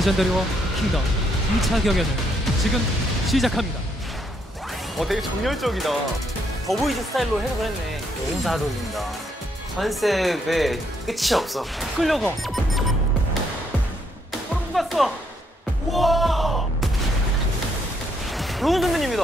레전더리워 킹덤 2차 경연을 지금 시작합니다. 어 되게 정열적이다. 더보이즈 스타일로 해석을 했네. 너무 잘 어울린다. 컨셉에 끝이 없어. 끌려가. 소름 돋았어. 우와. 로운 선배님이다.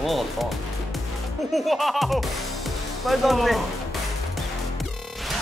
영화 같다. 와우. 말도 안 돼.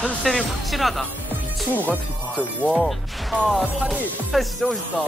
컨셉이 확실하다. 미친 것 같아 진짜. 와. 아 산이 산 진짜 멋있다.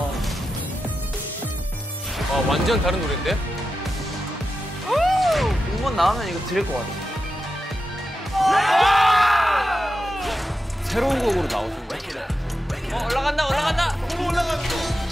아 완전 다른 노래인데? 음원 나오면 이거 들을 것 같아. 새로운 곡으로 나오신 거야? 어, 올라간다, 올라간다. 에이티즈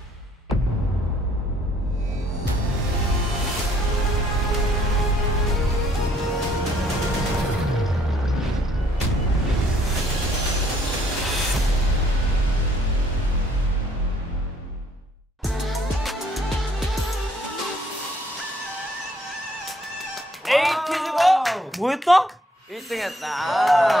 뭐했다? 1등 했다.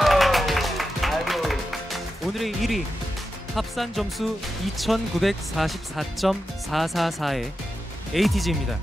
오늘의 1위 합산 점수 2,944.444의 에이티즈입니다.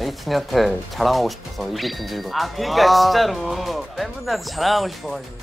에이티니한테 자랑하고 싶어서 입이 근질거려. 아, 그러니까 진짜로 팬분들한테 자랑하고 싶어가지고.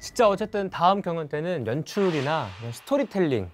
진짜 어쨌든 다음 경연 때는 연출이나 스토리텔링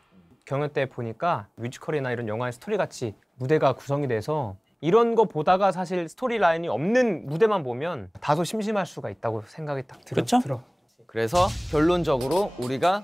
경연 때 보니까 뮤지컬이나 이런 영화의 스토리 같이 무대가 구성이 돼서 이런 거 보다가 사실 스토리 라인이 없는 무대만 보면 다소 심심할 수가 있다고 생각이 딱 들어. 그쵸? 들어. 그래서 결론적으로 우리가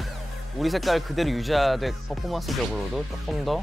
우리 색깔 그대로 유지하되 퍼포먼스적으로도 조금 더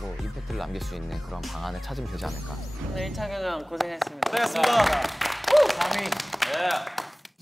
뭐 임팩트를 남길 수 있는 그런 방안을 찾으면 되지 않을까. 오늘 1차 경연 고생했습니다.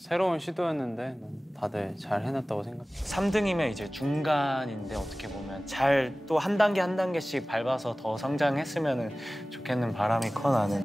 새로운 시도였는데 다들 잘 해냈다고 생각. 3등이면 이제 중간인데 어떻게 보면 잘 또 한 단계 한 단계씩 밟아서 더 성장했으면 좋겠는 바람이 커 나는.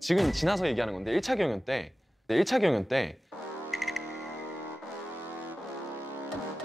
지금 지나서 얘기하는 건데 1차 경연 때 1차 경연 때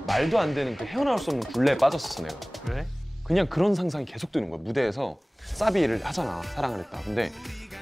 말도 안 되는 그 헤어나올 수 없는 굴레에 빠졌었어 내가 왜? 그냥 그런 상상이 계속 드는 거야 무대에서 사비를 하잖아 사랑을 했다 근데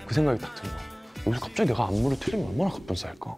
그 생각이 딱 드는 거야 여기서 갑자기 내가 안무를 틀리면 얼마나 갑분싸일까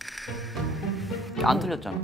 안 틀렸잖아.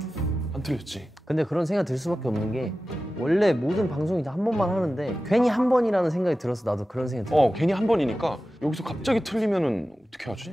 안 틀렸지 근데 그런 생각 들 수밖에 없는 게 원래 모든 방송이 다 한 번만 하는데 괜히 한 번이라는 생각이 들어서 나도 그런 생각이 들어. 어 괜히 한 번이니까 여기서 갑자기 틀리면은 어떻게 하지?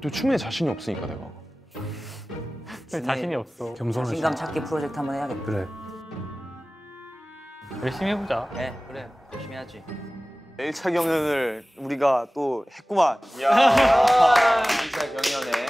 또 춤에 자신이 없으니까 내가 자신이 없어. 자신감 찾기 프로젝트 한번 해야겠다. 그래. 열심히 해보자. 네, 그래. 열심히 해야지. 1차 경연을 우리가 또 했구만. 야. 1차 경연에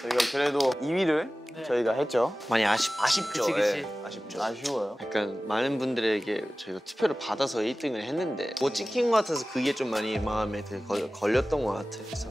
저희가 그래도 2위를 저희가 했죠. 많이 아쉽, 아쉽죠. 그치, 그치. 예, 아쉽죠. 아쉬워요. 약간 많은 분들에게 저희가 투표를 받아서 1등을 했는데 못 찍힌 것 같아서 그게 좀 많이 마음에 들, 걸, 걸렸던 것 같아요. 그래서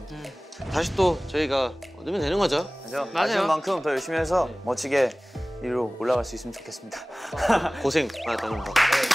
다시 또 저희가 얻으면 되는 거죠. 맞아요. 아쉬운 만큼 더 열심히 해서 멋지게 위로 올라갈 수 있으면 좋겠습니다. 고생 많았다는 거.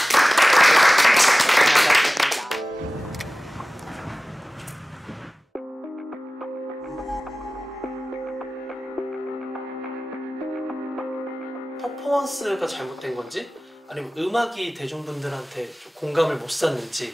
퍼포먼스가 잘못된 건지 아니면 음악이 대중분들한테 좀 공감을 못 샀는지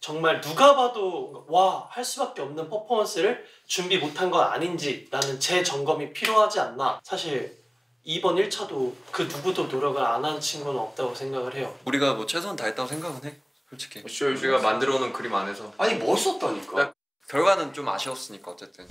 정말 누가 봐도 와 할 수밖에 없는 퍼포먼스를 준비 못한 건 아닌지라는 재점검이 필요하지 않나. 사실 이번 1차도 그 누구도 노력을 안 한 친구는 없다고 생각을 해요. 우리가 뭐 최선 다했다고 생각은 해 솔직히. 우리가 만들어 놓은 그림 안에서? 아니 멋있었다니까. 결과는 좀 아쉬웠으니까 어쨌든.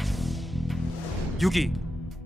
6위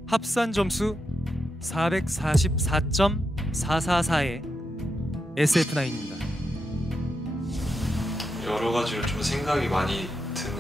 합산 점수 444.444의 SF9입니다. 여러 가지로 좀 생각이 많이 드는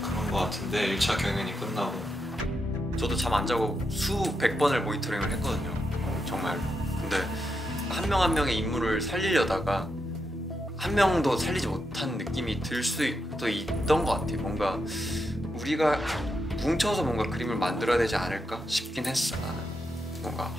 그런 것 같은데 1차 경연이 끝나고. 저도 잠 안 자고 수백 번을 모니터링을 했거든요. 정말. 근데 한 명한 명의 인물을 살리려다가 한 명도 살리지 못한 느낌이 들 수도 있던 것 같아요. 뭔가 우리가 뭉쳐서 뭔가 그림을 만들어야 되지 않을까 싶긴 했어 나는 뭔가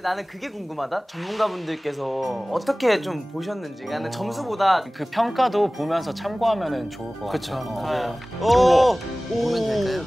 나는 그게 궁금하다. 전문가분들께서 어떻게 좀 보셨는지. 나는 점수보다 그 평가도 보면서 참고하면 좋을 것 같아요. 그쵸. 어. 오.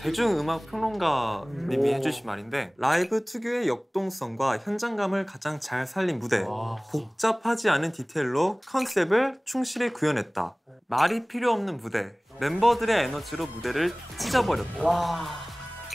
대중음악 평론가님이 해주신 말인데 라이브 특유의 역동성과 현장감을 가장 잘 살린 무대 복잡하지 않은 디테일로 컨셉을 충실히 구현했다 말이 필요 없는 무대 멤버들의 에너지로 무대를 찢어버렸다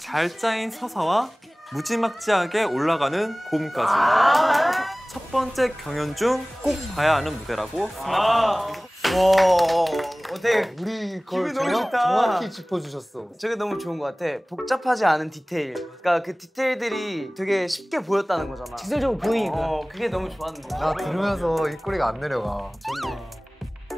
잘 짜인 서사와 무지막지하게 올라가는 고음까지 첫 번째 경연 중 꼭 봐야 하는 무대라고 생각합니다 와 어때? 우리 좋다. 정확히 짚어주셨어. 저게 너무 좋은 것 같아. 복잡하지 않은 디테일. 그러니까 그 디테일들이 되게 쉽게 보였다는 거잖아. 기술적으로 보이니까. 어, 그게 너무 좋았는데. 나 들으면서 입꼬리가 안 내려가.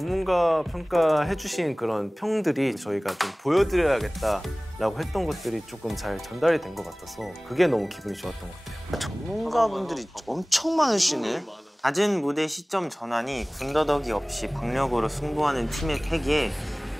전문가 평가해주신 그런 평들이 저희가 좀 보여드려야겠다라고 했던 것들이 조금 잘 전달이 된 것 같아서 그게 너무 기분이 좋았던 것 같아요. 전문가분들이 엄청 많으시네. 낮은 무대 시점 전환이 군더더기 없이 박력으로 승부하는 팀의 패기에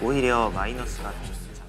오히려 마이너스가 되셨습니다.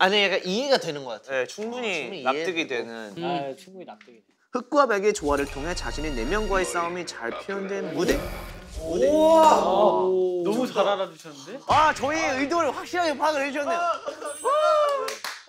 아니 약간 이해가 되는 것 같아. 네, 충분히 납득이 되는. 아, 충분히 납득이 돼. 흑과 백의 조화를 통해 자신의 내면과의 싸움이 잘 표현된 무대. 우와! 너무 잘 알아주셨는데? 아, 저희의 의도를 확실하게 파악을 해주셨네요.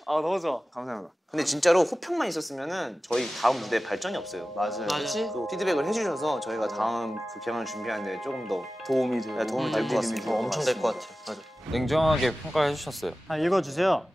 아 너무 좋아. 감사합니다. 근데 진짜로 호평만 있었으면은 저희 다음 무대 발전이 없어요. 맞아요. 또 피드백을 해주셔서 저희가 다음 그 경연을 준비하는데 조금 더 도움이 돼. 네, 도움이 될 것 같습니다. 엄청 될 것 같아요. 맞아. 냉정하게 평가해 주셨어요. 아, 읽어주세요.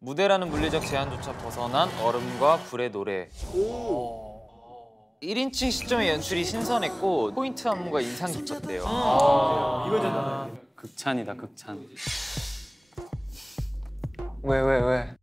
무대라는 물리적 제한조차 벗어난 얼음과 불의 노래. 1인칭 시점의 연출이 신선했고 포인트 안무가 인상 깊었대요. 극찬이다 극찬. 왜 왜 왜?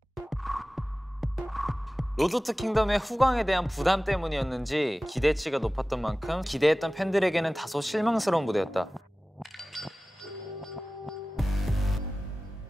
로드 투 킹덤의 후광에 대한 부담 때문이었는지 기대치가 높았던 만큼 기대했던 팬들에게는 다소 실망스러운 무대였다.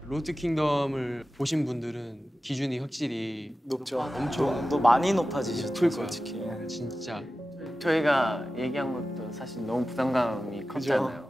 로드 킹덤을 보신 분들은 기준이 확실히 높죠. 엄청 또 많이 높아지셨죠, 높을 거야. 솔직히. 진짜 저희가 얘기한 것도 사실 너무 부담감이 컸잖아요.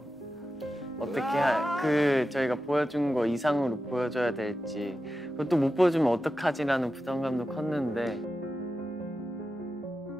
어떻게 하, 그 저희가 보여준 거 이상으로 보여줘야 될지 그것도 못 보여주면 어떡하지라는 부담감도 컸는데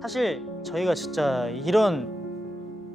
사실 저희가 진짜 이런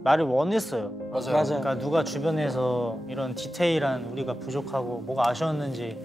말을 원했어요. 맞아요. 그러니까 누가 주변에서 이런 디테일한 우리가 부족하고 뭐가 아쉬웠는지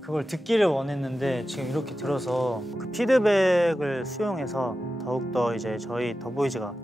그걸 듣기를 원했는데 지금 이렇게 들어서 그 피드백을 수용해서 더욱더 이제 저희 더보이즈가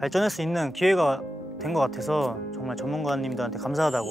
발전할 수 있는 기회가 된 것 같아서 정말 전문가님들한테 감사하다고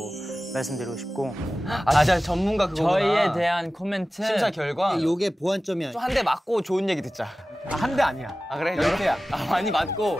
말씀드리고 싶고 아, 진짜 전문가 그거구나. 저희에 대한 코멘트 심사 결과 요게 보완점이야. 한 대 맞고 좋은 얘기 듣자. 한대 아니야. 아 그래? 열 개야. 아 많이 맞고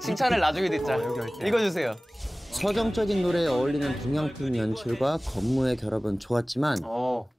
칭찬을 나중에 듣자. 읽어주세요. 서정적인 노래에 어울리는 동양풍 연출과 건무의 결합은 좋았지만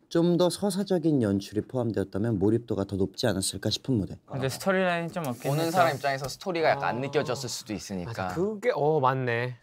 좀더 서사적인 연출이 포함되었다면 몰입도가 더 높지 않았을까 싶은 무대. 근데 스토리라인이 좀 없긴 보는 사람 입장에서 스토리가 약간 안 느껴졌을 수도 있으니까. 그게 어 맞네.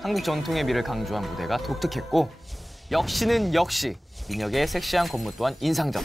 한국 전통의 미를 강조한 무대가 독특했고 역시는 역시 민혁의 섹시한 건무 또한 인상적.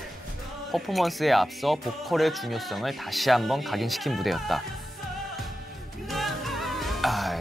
퍼포먼스에 앞서 보컬의 중요성을 다시 한번 각인시킨 무대였다.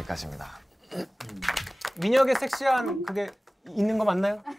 아, 여기까지입니다. 민혁의 섹시한 그게 있는 거 맞나요?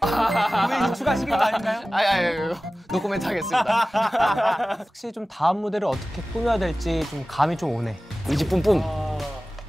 왜 추가시킨 거 아닌가요? 아니, 아니, 아니, 노코멘트 하겠습니다. 확실히 좀 다음 무대를 어떻게 꾸며야 될지 좀 감이 좀 오네. 의지 뿜뿜.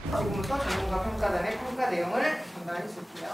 지금부터 전문가 평가단의 평가 내용을 전달해 줄게요.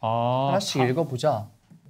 하나씩 읽어보자.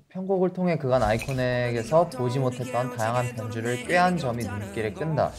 편곡을 통해 그간 아이콘에게서 보지 못했던 다양한 변주를 꾀한 점이 눈길에 끈다.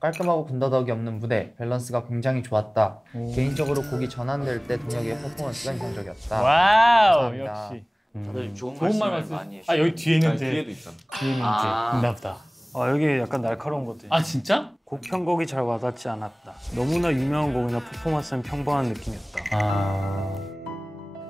깔끔하고 군더더기 없는 무대, 밸런스가 굉장히 좋았다. 개인적으로 곡이 전환될 때 동혁의 퍼포먼스가 인상적이었다. 와우, 감사합니다. 역시. 다들 좋은, 좋은 말. 많이 아 여기 뒤에는 아니, 이제 뒤에도 있잖아. 뒤에는 아. 이제 있나 보다. 아 여기 약간 날카로운 것들. 아 진짜? 곡 편곡이 잘 와닿지 않았다. 너무나 유명한 곡이나 퍼포먼스는 평범한 느낌이었다. 아...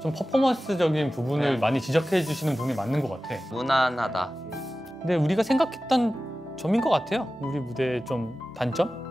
좀 퍼포먼스적인 부분을 많이 지적해 주시는 분이 맞는 것 같아. 무난하다. 근데 우리가 생각했던 점인 것 같아요. 우리 무대의 좀 단점?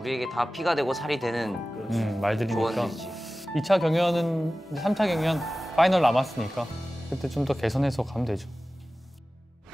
우리에게 다 피가 되고 살이 되는 음, 말들이니까. 조언이지. 2차 경연은 이제 3차 경연 파이널 남았으니까 그때 좀 더 개선해서 가면 되죠.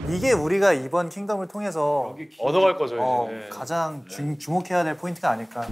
이게 우리가 이번 킹덤을 통해서 얻어갈 거죠, 이제. 어, 네. 가장 주, 주목해야 될 포인트가 아닐까.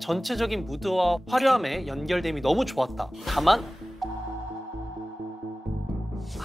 전체적인 무드와 화려함의 연결됨이 너무 좋았다. 다만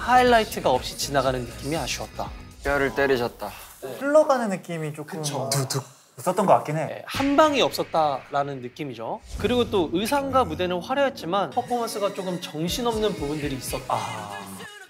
하이라이트가 없이 지나가는 느낌이 아쉬웠다. 뼈를 때리셨다. 흘러가는 느낌이 조금 두둑 썼던 것 같긴 해. 네, 한 방이 없었다라는 느낌이죠. 그리고 또 의상과 무대는 화려했지만 퍼포먼스가 조금 정신없는 부분들이 있었다.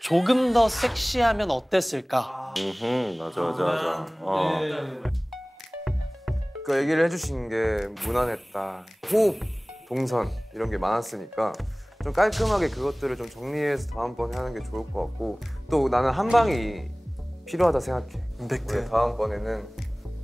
조금 더 섹시하면 어땠을까? 음, 맞아 맞아 맞아. 어. 그 얘기를 해주신 게 무난했다. 호흡, 동선 이런 게 많았으니까 좀 깔끔하게 그것들을 좀 정리해서 다음번에 하는 게 좋을 것 같고 또 나는 한 방이 필요하다 생각해. 임팩트. 다음번에는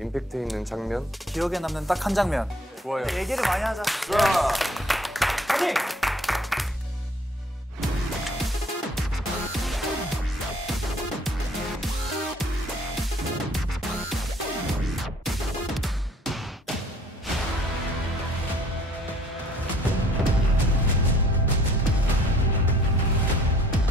임팩트 있는 장면. 기억에 남는 딱 한 장면. 좋아요. 얘기를 많이 하자. 전설이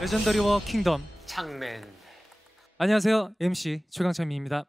레전더리 워 킹덤. 창민. 안녕하세요 MC 최강창민입니다.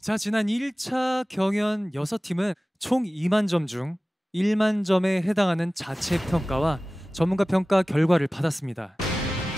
자 지난 1차 경연 6팀은 총 2만 점 중 1만 점에 해당하는 자체 평가와 전문가 평가 결과를 받았습니다.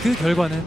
그 결과는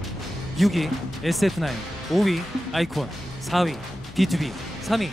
6위 SF9, 5위 아이콘, 4위 BTOB, 3위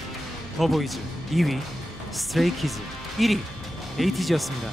더보이즈, 2위 스트레이키즈, 1위 에이티즈였습니다.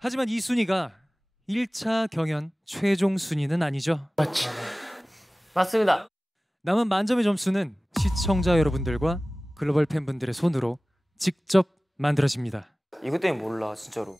하지만 이 순위가 1차 경연 최종 순위는 아니죠. 맞지. 맞습니다. 남은 만점의 점수는 시청자 여러분들과 글로벌 팬분들의 손으로 직접 만들어집니다. 이것 때문에 몰라 진짜로.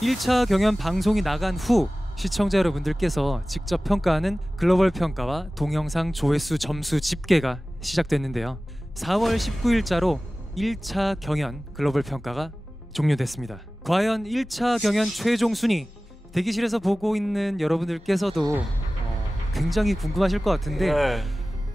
1차 경연 방송이 나간 후 시청자 여러분들께서 직접 평가하는 글로벌 평가와 동영상 조회수 점수 집계가 시작됐는데요. 4월 19일자로 1차 경연 글로벌 평가가 종료됐습니다. 과연 1차 경연 최종 순위 대기실에서 보고 있는 여러분들께서도 어, 굉장히 궁금하실 것 같은데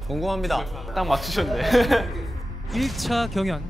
궁금합니다. 딱 맞추셨네. 1차 경연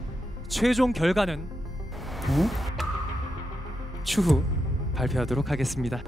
최종 결과는 추후 발표하도록 하겠습니다.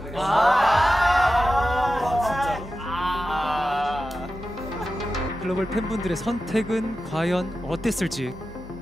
글로벌 팬분들의 선택은 과연 어땠을지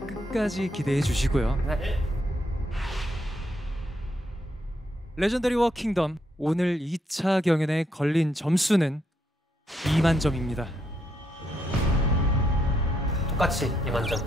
끝까지 기대해 주시고요. 레전더리 워 킹덤 오늘 2차 경연에 걸린 점수는 2만 점입니다. 똑같이 2만 점.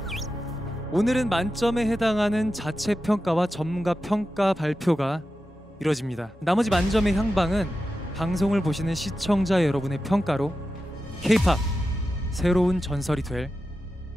오늘은 만점에 해당하는 자체 평가와 전문가 평가 발표가 이루어집니다. 나머지 만점의 향방은 방송을 보시는 시청자 여러분의 평가로 K-팝 새로운 전설이 될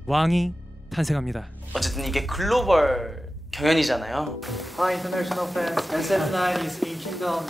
왕이 탄생합니다. 어쨌든 이게 글로벌 경연이잖아요. Hi international fans. SF9 is in Kingdom.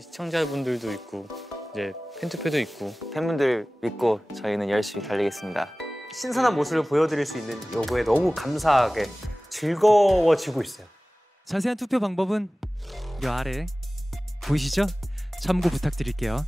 시청자분들도 있고 이제 팬투표도 있고 팬분들 믿고 저희는 열심히 달리겠습니다. 신선한 모습을 보여드릴 수 있는 요거에 너무 감사하게 즐거워지고 있어요. 자세한 투표 방법은 이 아래 보이시죠? 참고 부탁드릴게요.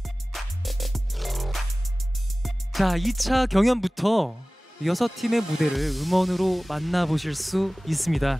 자, 2차 경연부터 여섯 팀의 무대를 음원으로 만나보실 수 있습니다.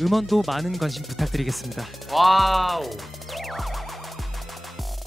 음원도 많은 관심 부탁드리겠습니다. 와우.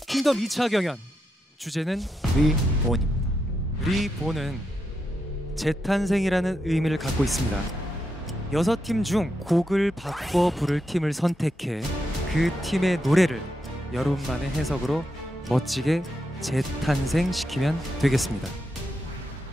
킹덤 2차 경연 주제는 Reborn입니다. Reborn은 재탄생이라는 의미를 갖고 있습니다. 여섯 팀 중 곡을 바꿔 부를 팀을 선택해 그 팀의 노래를 여러분만의 해석으로 멋지게 재탄생시키면 되겠습니다.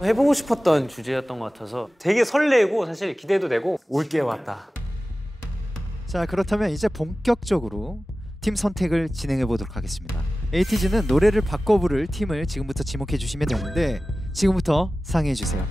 해보고 싶었던 주제였던 것 같아서 되게 설레고 사실 기대도 되고 올게 왔다. 자 그렇다면 이제 본격적으로 팀 선택을 진행해 보도록 하겠습니다. 에이티즈는 노래를 바꿔 부를 팀을 지금부터 지목해 주시면 되는데 지금부터 상의해 주세요.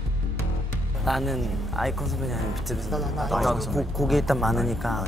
나는 아이콘 선배님 아니면 비트비스 나도 곡, 곡이 일단 많으니까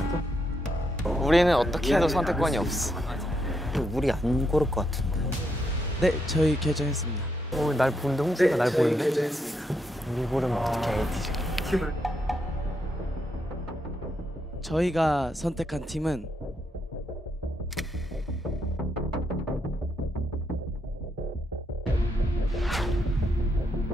우리는 어떻게 해도 선택권이 없어. 우리 안 고를 것 같은데. 네 저희 결정했습니다 어, 날 보는데 홍수가 날 보는데? 우리 고르면 어떡해 에이티즈 팀을 저희가 선택한 팀은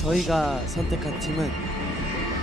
저희가 선택한 팀은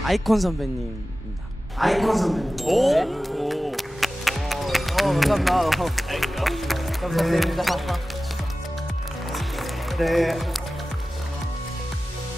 아이콘 선배님입니다. 아이콘 선배님. 오. 오. 어, 감사합니다. 어. 감사드립니다. 네.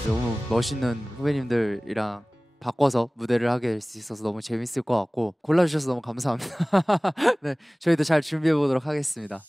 너무 멋있는 후배님들이랑 바꿔서 무대를 하게 될 수 있어서 너무 재밌을 것 같고 골라주셔서 너무 감사합니다. 네, 저희도 잘 준비해 보도록 하겠습니다.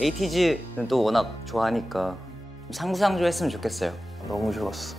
에이티즈는 또 워낙 좋아하니까 좀 상부상조 했으면 좋겠어요. 너무 좋았어.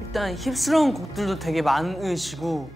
일단 힙스러운 곡들도 되게 많으시고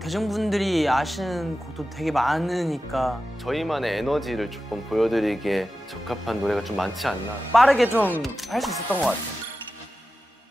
대중분들이 아시는 곡도 되게 많으니까 저희만의 에너지를 조금 보여드리기에 적합한 노래가 좀 많지 않나. 빠르게 좀 할 수 있었던 것 같아요.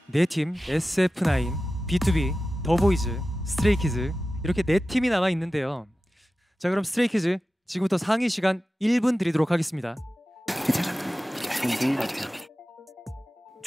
네팀 SF9, BTOB, 더보이즈, 스트레이키즈 이렇게 네 팀이 남아 있는데요. 자 그럼 스트레이키즈 지금부터 상의 시간 1분 드리도록 하겠습니다.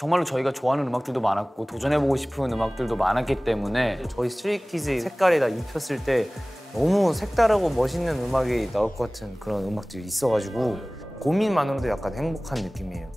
정말로 저희가 좋아하는 음악들도 많았고 도전해보고 싶은 음악들도 많았기 때문에 저희 스트레이키즈 색깔에다 입혔을 때 너무 색다르고 멋있는 음악이 나올 것 같은 그런 음악들이 있어가지고 고민만으로도 약간 행복한 느낌이에요.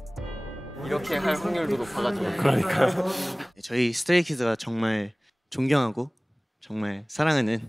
이렇게 할 확률도 높아가지고 그러니까요. 저희 스트레이키즈가 정말 존경하고 정말 사랑하는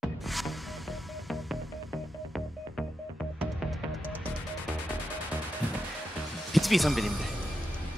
비트비 선배님들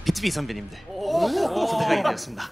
비트비 선배님들. 선택하게 되었습니다.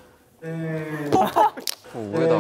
오해다.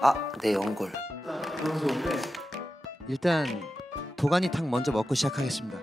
아, 내 연골. 일단 도가니탕 먼저 먹고 시작하겠습니다.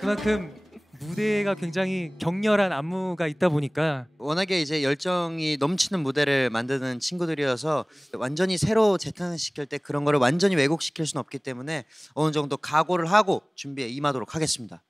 그만큼 무대가 굉장히 격렬한 안무가 있다 보니까 워낙에 이제 열정이 넘치는 무대를 만드는 친구들이어서 완전히 새로 재탄생시킬 때 그런 거를 완전히 왜곡시킬 수는 없기 때문에 어느 정도 각오를 하고 준비에 임하도록 하겠습니다.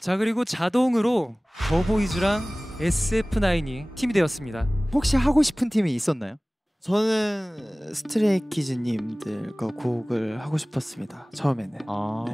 자 그리고 자동으로 더보이즈랑 SF9이 팀이 되었습니다. 혹시 하고 싶은 팀이 있었나요? 저는 스트레이키즈님들과 곡을 하고 싶었습니다. 처음에는. 아.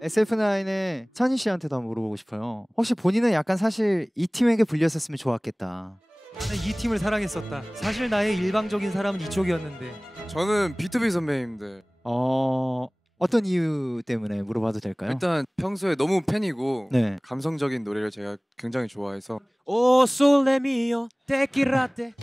SF9의 찬희 씨한테도 한번 물어보고 싶어요. 혹시 본인은 약간 사실 이 팀에게 불렸었으면 좋았겠다. 나는 이 팀을 사랑했었다. 사실 나의 일방적인 사람은 이쪽이었는데 저는 비투비 선배님들. 어 어떤 이유 때문에 물어봐도 될까요? 일단 평소에 너무 팬이고 네. 감성적인 노래를 제가 굉장히 좋아해서 오 솔레미오 테키라테.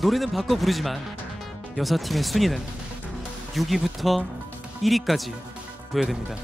노래는 바꿔 부르지만 여섯 팀의 순위는 6위부터 1위까지 보여됩니다.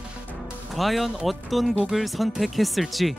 과연 어떤 곡을 선택했을지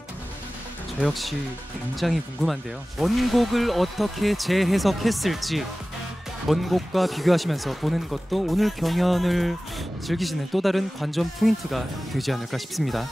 저 역시 굉장히 궁금한데요. 원곡을 어떻게 재해석했을지 원곡과 비교하시면서 보는 것도 오늘 경연을 즐기시는 또 다른 관전 포인트가 되지 않을까 싶습니다.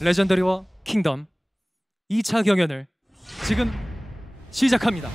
레전더리워 킹덤 2차 경연을 지금 시작합니다.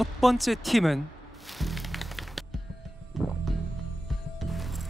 첫 번째 팀은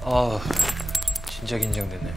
아 진짜 긴장되네.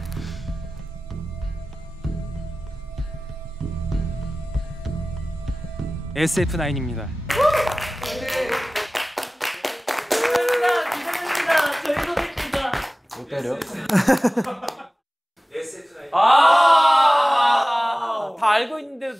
SF9입니다. 못 때려? 아, 다 알고 있는데도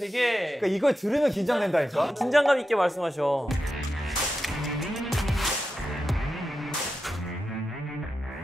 되게 그러니까 이걸 들으면 긴장된다니까. 긴장감 있게 말씀하셔.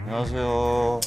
안녕하세요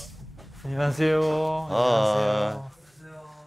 안녕하세요. 아,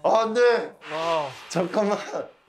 아 안돼 잠깐만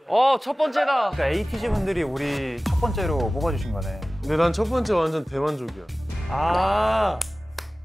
어, 첫 번째다. 그러니까 ATG 분들이 우리 첫 번째로 뽑아주신 거네. 근데 난 첫 번째 완전 대만족이야. 아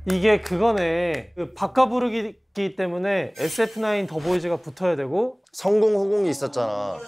이게 그거네. 그 바꿔 부르기 때문에 SF9 더보이즈가 붙어야 되고 성공 후공이 있었잖아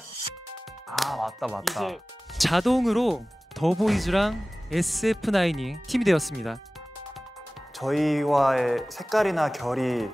아 맞다 맞다. 이제 자동으로 더보이즈랑 SF9이 팀이 되었습니다. 저희와의 색깔이나 결이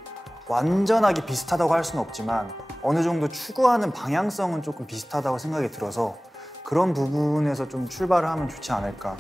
완전하게 비슷하다고 할 수는 없지만 어느 정도 추구하는 방향성은 조금 비슷하다고 생각이 들어서 그런 부분에서 좀 출발을 하면 좋지 않을까.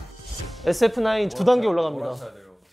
SF9 두 단계 올라갑니다.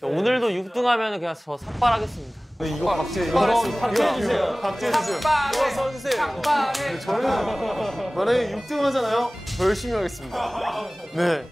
오늘도 6등 하면 그냥 저 삭발하겠습니다. 이거 박제 이거 박제해 주세요. 박제해 주세요. 이거 써주세요. 빡빡해. 저는 만약에 6등 하잖아요. 더 열심히 하겠습니다. 네.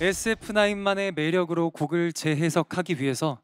SF9만의 매력으로 곡을 재해석하기 위해서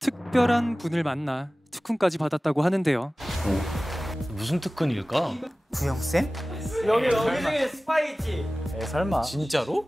특별한 분을 만나 특훈까지 받았다고 하는데요. 무슨 특훈일까? 구형쌤? 여기 여기 중에 스파이 있지. 에 설마. 진짜로?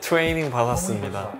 트레이닝 받았습니다.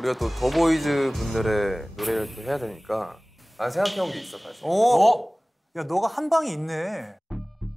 우리가 또 더보이즈 분들의 노래를 또 해야 되니까 난 생각해온 게 있어 사실. 오. 야 너가 한 방이 있네.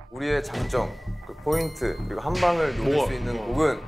우리의 장점, 그 포인트 그리고 한 방을 노릴 뭐가? 수 있는 곡은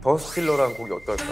The Stealer라는 곡이 어떨까?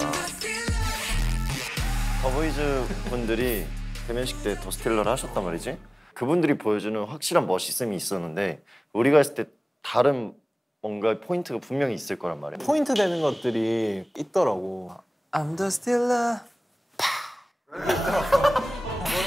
더보이즈 분들이 대면식 때 The Stealer를 하셨단 말이지. 그분들이 보여주는 확실한 멋있음이 있었는데 우리가 했을 때 다른 뭔가 포인트가 분명히 있을 거란 말이야. 포인트 되는 것들이 있더라고. I'm the stealer.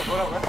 뭐라고요?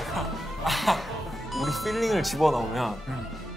우리 feeling을 집어넣으면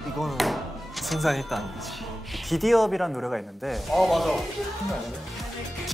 이거는 승산이 있다는 거지. Giddy Up이란 노래가 있는데. 어 맞아.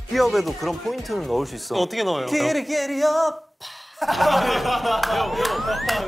Giddy Up에도 그런 포인트는 넣을 수 있어. 어떻게 넣어요? Giddy Giddy Up.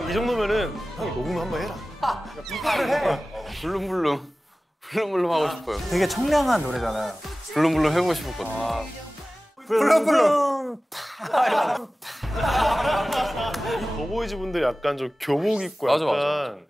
이 정도면은 형이 녹음 한번 해라. 이거를 해. Bloom Bloom Bloom Bloom 하고 싶어요. 되게 청량한 노래잖아요. Bloom Bloom 해보고 싶었거든요. Bloom Bloom. 더보이즈 분들 약간 좀 교복 입고 맞아, 약간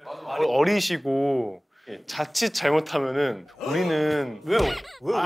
어리시고 자칫 잘못하면은 우리는 왜요? 왜요?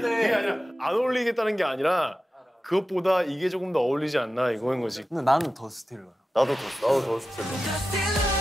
그게 아니라 안 어울리겠다는 게 아니라 그것보다 이게 조금 더 어울리지 않나 이거인 거지. 근데 나는 The Stealer야. 나도 더 나도 The Stealer.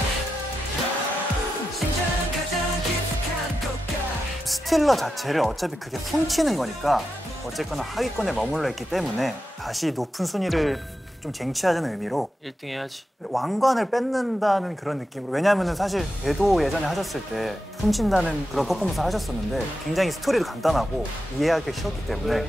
Stealer 자체를 어차피 그게 훔치는 거니까 어쨌거나 하위권에 머물러 있기 때문에 다시 높은 순위를 좀 쟁취하자는 의미로 1등 해야지. 왕관을 뺏는다는 그런 느낌으로 왜냐하면 사실 배도 예전에 하셨을 때 훔친다는 그런 퍼포먼스를 하셨었는데 굉장히 스토리도 간단하고 이해하기 쉬웠기 때문에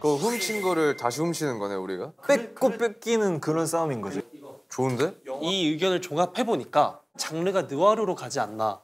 그 훔친 거를 다시 훔치는 거네 우리가? 뺏고 뺏기는 그런 싸움인 거지. 좋은데? 이 의견을 종합해 보니까 장르가 느와르로 가지 않나.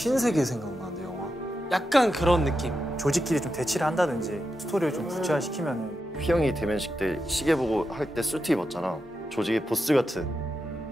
신세계 생각나는데 영화. 약간 그런 느낌. 조직끼리 좀 대치를 한다든지 스토리를 좀 구체화시키면 휘영이 대면식 때 시계 보고 할 때 수트 입었잖아. 조직의 보스 같은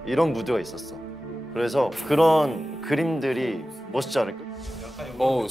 이런 무드가 있었어. 그래서 그런 그림들이 멋있지 않을까? 어.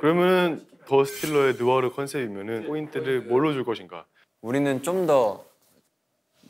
그러면은 더 스틸러의 느와르 컨셉이면은 포인트를 뭘로 줄 것인가? 우리는 좀 더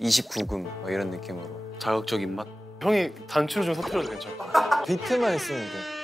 29금 뭐 이런 느낌으로 자극적인 맛. 형이 단추를 좀 서툴러도 괜찮고. 비트만 있으면 돼.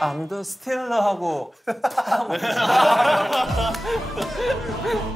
I'm the stiller 하고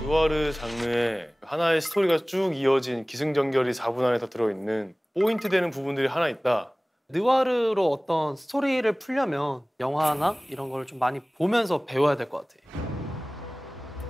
느와르 장르에 하나의 스토리가 쭉 이어진 기승전결이 4분 안에 다 들어있는 포인트 되는 부분들이 하나 있다. 느와르로 어떤 스토리를 풀려면 영화나 이런 걸좀 많이 보면서 배워야 될 것 같아.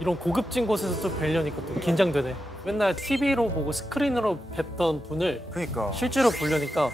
이런 고급진 곳에서 또 뵈려니까 또 긴장되네. 맨날 TV로 보고 스크린으로 뵀던 분을 그러니까 실제로 보려니까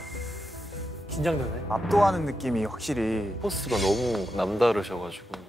긴장되네. 압도하는 느낌이 확실히 포스가 너무 남다르셔가지고.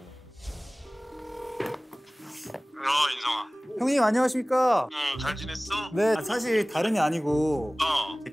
형님 안녕하십니까? 잘 지냈어? 네 사실 다름이 아니고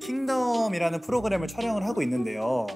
킹덤이라는 프로그램을 촬영을 하고 있는데요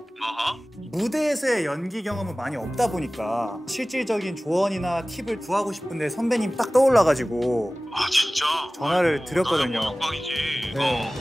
무대에서의 연기 경험은 많이 없다 보니까 실질적인 조언이나 팁을 구하고 싶은데 선배님 딱 떠올라가지고 아 진짜? 전화를 드렸거든요 영광이지. 네.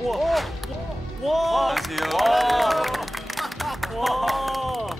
우와. 와. 와. 와.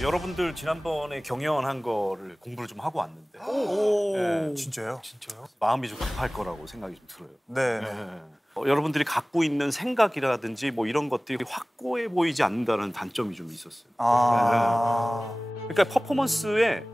여러분들 지난번에 경연한 거를 공부를 좀 하고 왔는데 오. 예, 진짜요? 진짜요? 마음이 좀 급할 거라고 생각이 좀 들어요. 네. 예. 어, 여러분들이 갖고 있는 생각이라든지 뭐 이런 것들이 확고해 보이지 않는다는 단점이 좀 있었어요. 아. 예. 그러니까 퍼포먼스에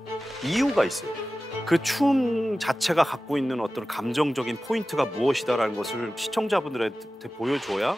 이유가 있어요. 그 춤 자체가 갖고 있는 어떤 감정적인 포인트가 무엇이다라는 것을 시청자분들한테 보여줘야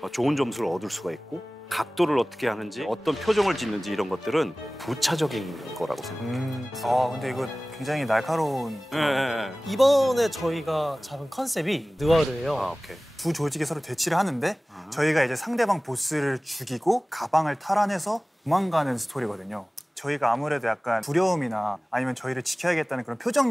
어, 좋은 점수를 얻을 수가 있고 각도를 어떻게 하는지 어떤 표정을 짓는지 이런 것들은 부차적인 거라고 생각해요. 음. 아 근데 이거 굉장히 날카로운 예. 이번에 저희가 잡은 컨셉이 느와르예요. 아, 오케이. 두 조직이 서로 대치를 하는데 저희가 이제 상대방 보스를 죽이고 가방을 탈환해서 도망가는 스토리거든요. 저희가 아무래도 약간 두려움이나 아니면 저희를 지켜야겠다는 그런 표정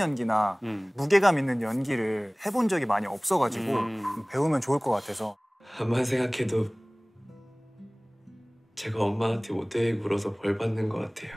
연기나 무게감 있는 연기를 해본 적이 많이 없어가지고 음. 배우면 좋을 것 같아서 암만 생각해도 제가 엄마한테 못되게 굴어서 벌 받는 것 같아요.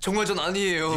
정말 전 아니에요.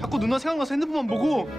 자꾸 누나 생각나서 핸드폰만 보고.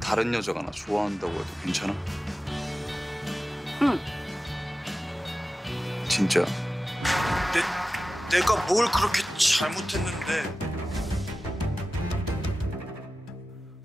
다른 여자가 나 좋아한다고 해도 괜찮아? 응. 진짜 내, 내가 뭘 그렇게 잘못했는데.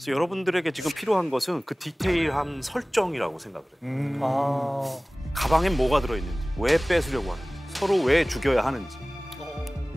그래서 여러분들에게 지금 필요한 것은 그 디테일한 설정이라고 생각을 해요. 음. 아. 가방에 뭐가 들어있는지, 왜 뺏으려고 하는지, 서로 왜 죽여야 하는지,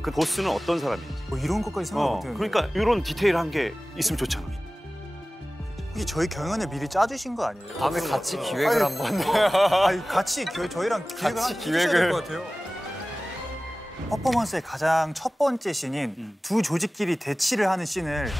그 보스는 어떤 사람인지. 뭐 이런 것까지 생각 어, 못했는데 그러니까 이런 디테일한 게 있으면 좋잖아. 혹시 저희 경연을 미리 짜주신 거 아니에요? 다음에 같이 기획을 아니, 한번. 아니 같이 겨- 저희랑 기획을 같이 한- 기획을. 될것 같아요. 퍼포먼스의 가장 첫 번째 씬인 두 조직끼리 대치를 하는 씬을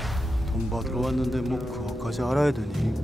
돈 받으러 왔는데 뭐 그거까지 알아야 되니?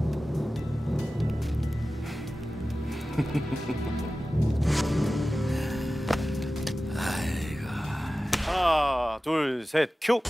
하나, 둘, 셋, 큐.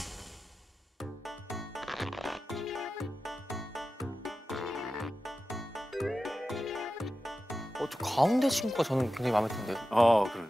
어, 저 가운데 친구가 저는 굉장히 마음에 드는데요. 어, 그래.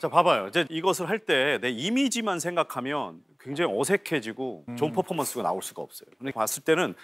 자, 봐봐요. 이제 이것을 할 때 내 이미지만 생각하면 굉장히 어색해지고 좋은 퍼포먼스가 나올 수가 없어요. 근데 봤을 때는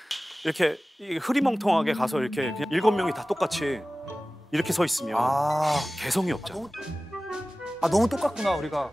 이렇게 흐리멍텅하게 가서 이렇게 그냥 일곱 명이 다 똑같이 이렇게 서 있으면 개성이 없잖아. 아 너무 똑같구나 우리가.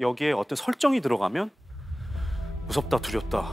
여기에 어떤 설정이 들어가면 무섭다, 두렵다.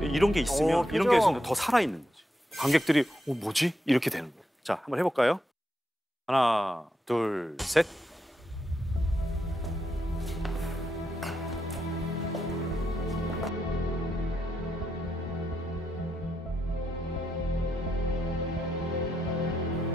이런 게 있으면 어, 이런 게. 있으면 더 살아있는 거지. 관객들이 어 뭐지 이렇게 되는 거예요. 자 한번 해볼까요? 하나, 둘, 셋.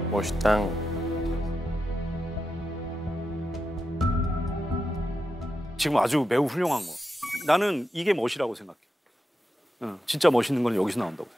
멋있다. 지금 아주 매우 훌륭한 거. 나는 이게 멋이라고 생각해. 응, 진짜 멋있는 건 여기서 나온다고 생각해.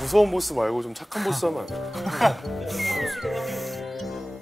무서운 보스 말고 좀 착한 보스 하면 안 돼요?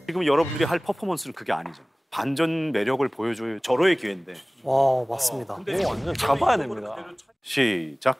지금 여러분들이 할 퍼포먼스는 그게 아니잖아. 반전 매력을 보여줘야 절호의 기회인데. 와 맞습니다. 근데 오, 완전 잡아야 됩니다. 시작.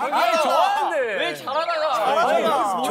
아니, 좋았는데. 왜 잘하다가.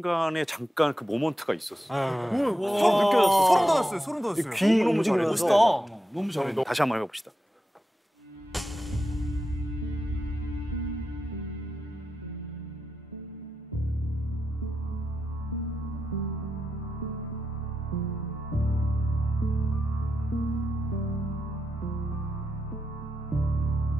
이 중간에 잠깐 그 모먼트가 있었어. 소름 느껴졌어. 소름 돋았어요. 소름 돋았어요. 귀 너무 잘해. 멋있다. 너무 잘해. 다시 한 번 해봅시다.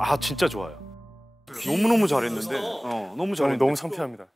아 진짜 좋아요. 너무 너무 잘했는데. 어 너무 잘했는데. 너무 창피합니다.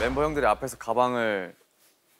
멤버 형들이 앞에서 가방을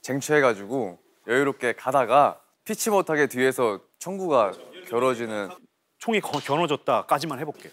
쟁취해가지고 여유롭게 가다가 피치 못하게 뒤에서 청구가 겨뤄지는 총이 거- 겨눠졌다까지만 해볼게.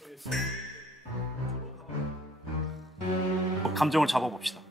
감정을 잡아봅시다.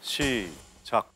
시작.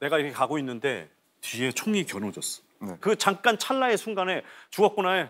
내가 이렇게 가고 있는데 뒤에 총이 겨눠졌어. 그 잠깐 찰나의 순간에 죽었구나에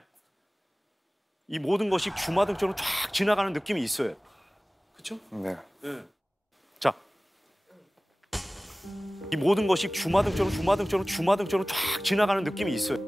이 모든 것이 주마등처럼 쫙 지나가는 느낌이 있어요. 그렇죠? 네. 자, 이 모든 것이 주마등처럼 주마등처럼 주마등처럼 쫙 지나가는 느낌이 있어요.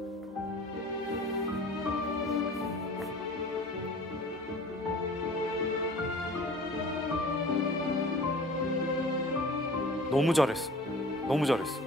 너무 잘했어. 너무 잘했어.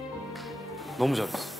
너무 잘했어.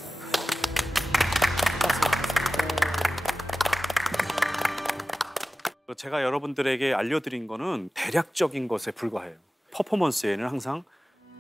제가 여러분들에게 알려드린 거는 대략적인 것에 불과해요. 퍼포먼스에는 항상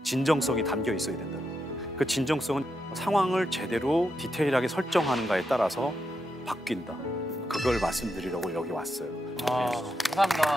진정성이 담겨 있어야 된다. 그 진정성은 상황을 제대로 디테일하게 설정하는가에 따라서 바뀐다. 그걸 말씀드리려고 여기 왔어요. 감사합니다.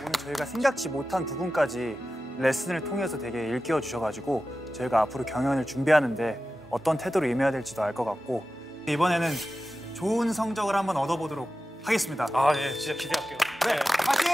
오늘 저희가 생각지 못한 부분까지 레슨을 통해서 되게 일깨워 주셔가지고 저희가 앞으로 경연을 준비하는데 어떤 태도로 임해야 될지도 알 것 같고 이번에는 좋은 성적을 한번 얻어보도록 하겠습니다. 아, 예, 진짜 기대할게요. 네, 파이팅!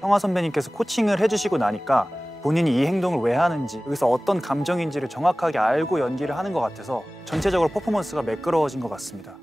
형아 선배님께서 코칭을 해주시고 나니까 본인이 이 행동을 왜 하는지 여기서 어떤 감정인지를 정확하게 알고 연기를 하는 것 같아서 전체적으로 퍼포먼스가 매끄러워진 것 같습니다.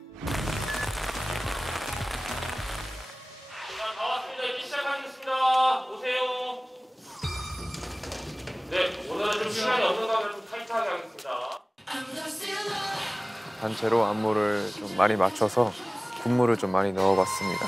단체로 안무를 좀 많이 맞춰서 군무를 좀 많이 넣어봤습니다.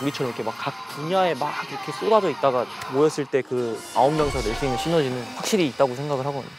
우리처럼 이렇게 막 각 분야에 막 이렇게 쏟아져 있다가 모였을 때 그 아홉 명서 낼 수 있는 시너지는 확실히 있다고 생각을 하거든요.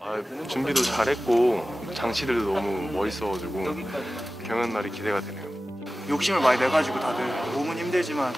아, 준비도 잘했고 장치들도 너무 멋있어가지고 경연 날이 기대가 되네요. 욕심을 많이 내가지고 다들 몸은 힘들지만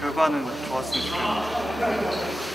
결과는 좋았으면 오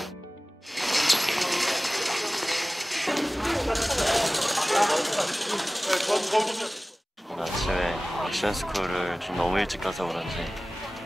아침에 액션 스쿨을 좀 너무 일찍 가서 그런지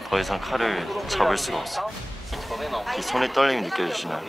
더 이상 칼을 잡을 수가 없어. 이 손의 떨림이 느껴지시나요?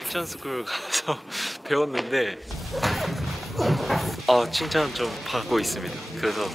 액션 스쿨 가서 배웠는데 아 칭찬 좀 받고 있습니다. 그래서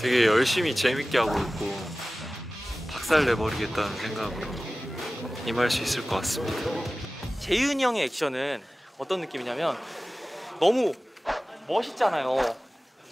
되게 열심히 재밌게 하고 있고 박살 내버리겠다는 생각으로 임할 수 있을 것 같습니다. 재윤이 형의 액션은 어떤 느낌이냐면 너무 멋있잖아요.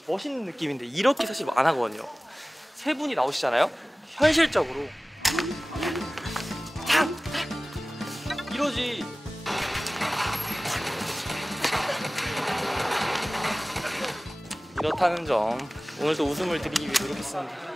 멋있는 느낌인데 이렇게 사실 안 하거든요. 세 분이 나오시잖아요. 현실적으로! 이러지. 이렇다는 점 오늘도 웃음을 드리기 위해 노력했습니다.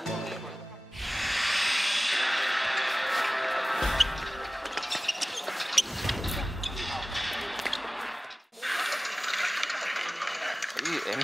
애매.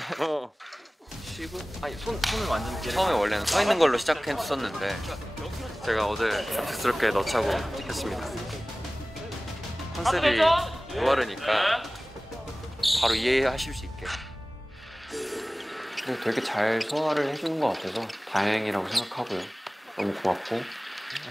쉬고 아니 손 손을 완전 처음에 원래는 서 있는 걸로 시작했었는데 제가 어제 갑작스럽게 넣자고 했습니다. 컨셉이 느와르니까 바로 이해하실 수 있게. 근데 되게 잘 소화를 해주는 것 같아서 다행이라고 생각하고요. 너무 고맙고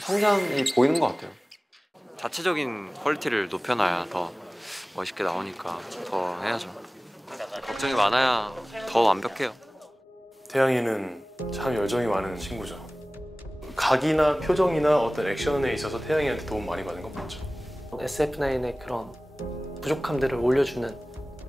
성장이 보이는 것 같아요. 자체적인 quality를 높여놔야 더 멋있게 나오니까 더 해야죠. 걱정이 많아야 더 완벽해요. 태양이는 참 열정이 많은 친구죠. 각이나 표정이나 어떤 액션에 있어서 태양이한테 도움 많이 받은 건 맞죠. SF9의 그런 부족함들을 올려주는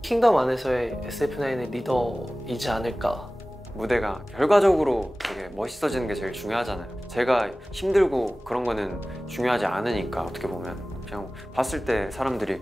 킹덤 안에서의 SF9의 리더이지 않을까. 무대가 결과적으로 되게 멋있어지는 게 제일 중요하잖아요. 제가 힘들고 그런 거는 중요하지 않으니까 어떻게 보면 그냥 봤을 때 사람들이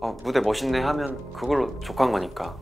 어, 무대 멋있네 하면 그걸로 족한 거니까.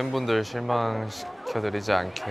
팬분들 실망시켜드리지 않게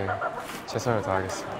최선을 다하겠습니다.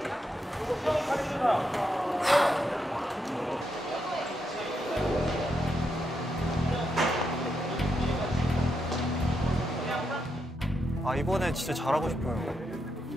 아 이번엔 진짜 잘하고 싶어요.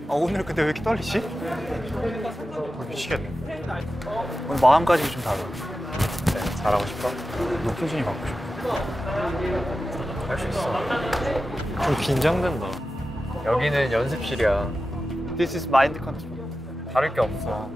아 오늘 근데 왜 이렇게 떨리지? 어, 미치겠네. 오늘 마음가짐이 좀 달라. 네, 잘하고 싶어? 높은 순위 받고 싶어. 할 수 있어. 좀 긴장된다. 여기는 연습실이야. This is mind control. 다를 게 없어.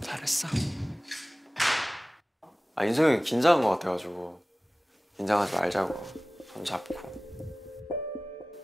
잘했어. 아 인성이 형이 긴장한 것 같아가지고 긴장하지 말자고 손 잡고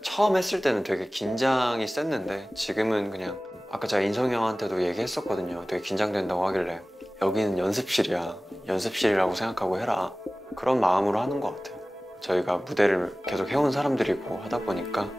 처음 했을 때는 되게 긴장이 셌는데 지금은 그냥 아까 제가 인성이 형한테도 얘기했었거든요. 되게 긴장된다고 하길래 여기는 연습실이야. 연습실이라고 생각하고 해라. 그런 마음으로 하는 것 같아요. 저희가 무대를 계속 해온 사람들이고 하다 보니까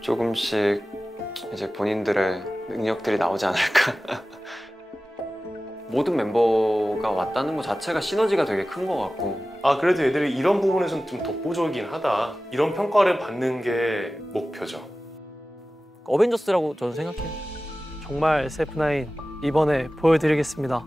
조금씩 이제 본인들의 능력들이 나오지 않을까. 모든 멤버가 왔다는 것 자체가 시너지가 되게 큰 것 같고 아 그래도 애들이 이런 부분에서는 좀 독보적이긴 하다. 이런 평가를 받는 게 목표죠. 어벤져스라고 저는 생각해요. 정말 세프나인 이번에 보여드리겠습니다.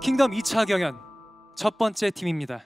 킹덤 2차 경연 첫 번째 팀입니다.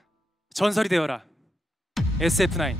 전설이 되어라 SF9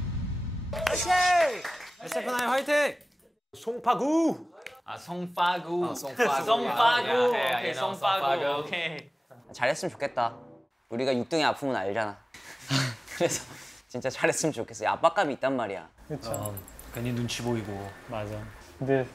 SF9 화이팅! 송파구! 아 송파구. 어, 송파구. 송파구. 야, 오케이, 야, 송파구. 송파구. 오케이. 잘했으면 좋겠다. 우리가 6등의 아픔은 알잖아. 그래서 진짜 잘했으면 좋겠어. 압박감이 있단 말이야. 그렇죠. 괜히 눈치 보이고. 맞아. 근데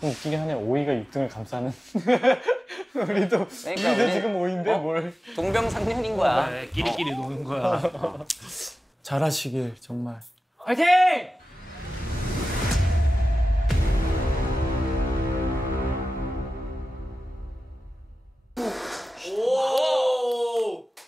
좀 웃기긴 하네. 오이가 6등을 감싸는. 우리도 그러니까 우리도 우리- 지금 오인데 어? 뭘? 동병상련인 거야. 네, 끼리끼리 노는 거야. 잘하시길 정말. 화이팅!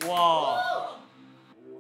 와.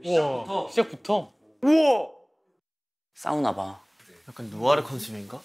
우와. 시작부터. 우와. 싸우나 봐. 약간 누아르 컨셉인가?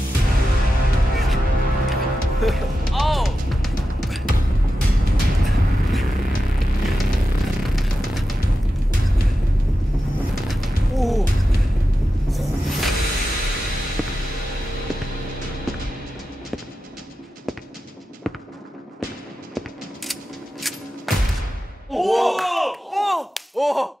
오! 오!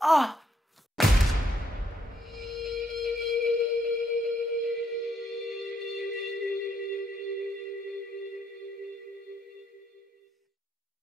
아!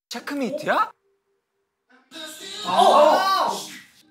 체크메이트야?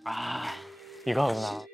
아, 이거구나.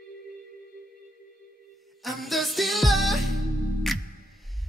I'm the stealer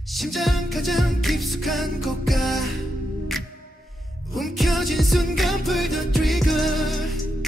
심장 가장 깊숙한 곳가 움켜진 순간 the trigger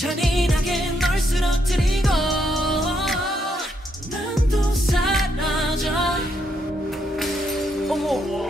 잔인하게 널 쓰러뜨리고 난 또 사라져. 어머.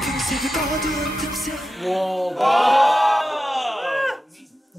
틈새를 어두운 틈새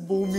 몸이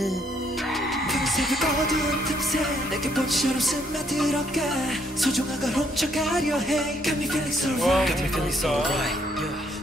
틈새를 어두운 틈새 내게 본처럼 스며들어가 소중한 걸 훔쳐가려 해. Got me feeling so right? Got me feeling so right.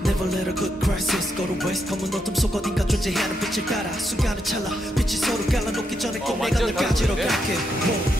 Never let a good crisis go to waste. 검은 어둠 속 어딘가 존재하는 빛을 따라 순간을 찰나 빛이 서로 갈라놓기 전에 꼭 내가 널 가지러 갈게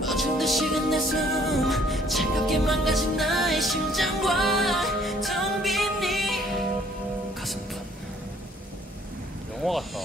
멎은 듯이 내숨 차갑게 망가진 나의 심장과 텅빈네 가슴뿐 영화 같다.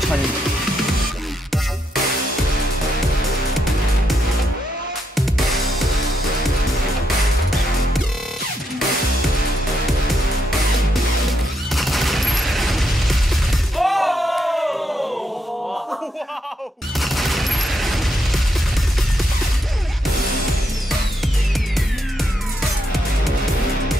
우찬이.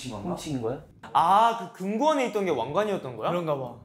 훔친 건가? 훔친 거야? 아 그 금고원에 있던 게 왕관이었던 거야? 그런가 봐.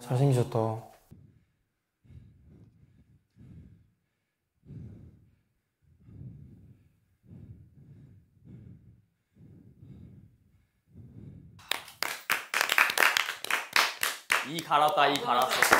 잘생기셨다. 이 갈았다 이 갈았어.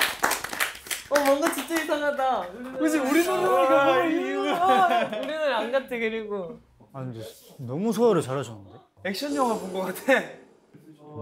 어 뭔가 진짜 이상하다. 그치, 우리 노래가 뭐 이유가. 우리 노래 안 같아 그리고. 아 근데 너무 소화를 잘하셨는데? 액션 영화 본 거 같아.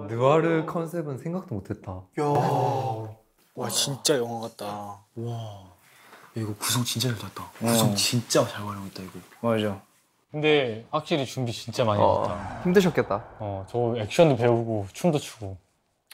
느와르 컨셉은 생각도 못했다. 야, 와 진짜 영화 같다. 와, 야, 이거 구성 진짜 잘 짰다. 구성 진짜 잘 활용했다 이거. 맞아. 근데 확실히 준비 진짜 많이 어, 했다. 힘드셨겠다. 어, 저 액션도 배우고 춤도 추고.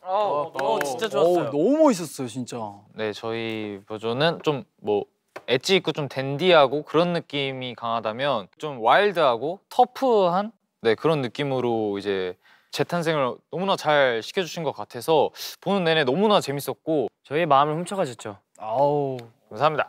어, 어 진짜 좋았어요. 너무 멋있었어요 진짜. 네, 저희 버전은 좀 뭐 엣지 있고 좀 댄디하고 그런 느낌이 강하다면 좀 와일드하고 터프한 네 그런 느낌으로 이제 재탄생을 너무나 잘 시켜주신 것 같아서 보는 내내 너무나 재밌었고 저희의 마음을 훔쳐가셨죠. 아우 감사합니다.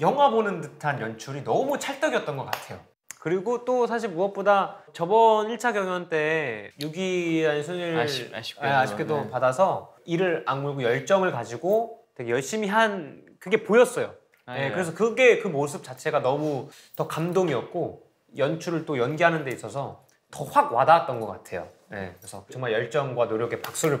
영화 보는 듯한 연출이 너무 찰떡이었던 것 같아요. 그리고 또 사실 무엇보다 저번 1차 경연 때 6위라는 순위를 아쉽- 아쉽게도, 아, 아쉽게도 네. 받아서 이를 악물고 열정을 가지고 되게 열심히 한 그게 보였어요. 아, 네, 예. 그래서 그게 그 모습 자체가 너무 더 감동이었고 연출을 또 연기하는 데 있어서 더 확 와닿았던 것 같아요. 네, 그래서 정말 열정과 노력에 박수를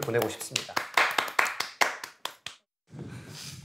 보내고 싶습니다.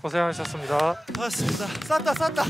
고생하셨습니다. 맞습니다. 쌌다 쌌다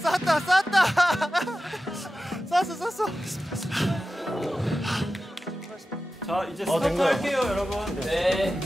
쌌다 쌌다 쌌어 쌌어. 자 이제 어, 된 스타트. 할게요 여러분. 네.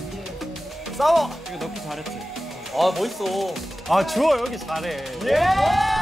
싸워. 이거 넣기 잘했지. 아 멋있어. 아 주호 여기 잘해. 예.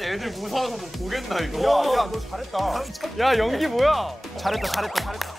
아니 애들 무서워서 뭐 보겠나 이거. 야 야 너 잘했다. 야 연기 뭐야? 잘했다 잘했다 잘했다.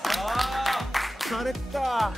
잘했다.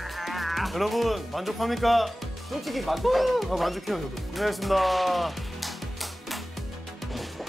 여러분 만족합니까? 솔직히 만족. 아 만족해요 저도. 고생했습니다.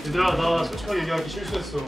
얘들아 나 솔직하게 얘기하기 실수했어.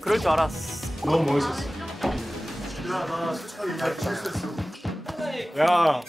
그럴 줄 알았어. 너무 멋있었어. 얘들아 나 솔직하게 얘기하기 실수했어. 야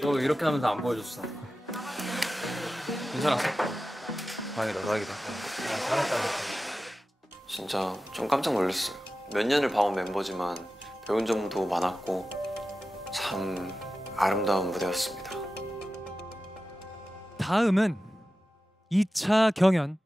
너 이렇게 하면서 안 보여줬어. 괜찮았어? 다행이다, 다행이다. 진짜 좀 깜짝 놀랐어요. 몇 년을 봐온 멤버지만 배운 점도 많았고 참 아름다운 무대였습니다. 다음은 2차 경연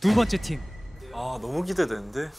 두 번째 팀 아 너무 기대되는데.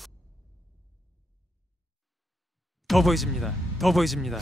더보이즈입니다. 더보이즈입니다.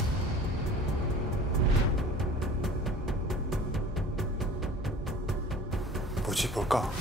뭐지 뭘까?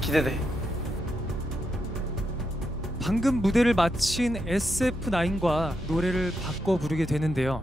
기대돼. 방금 무대를 마친 SF9과 노래를 바꿔 부르게 되는데요.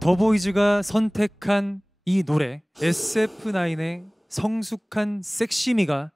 더보이즈가 선택한 이 노래 SF9의 성숙한 섹시미가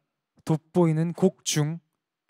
돋보이는 곡 중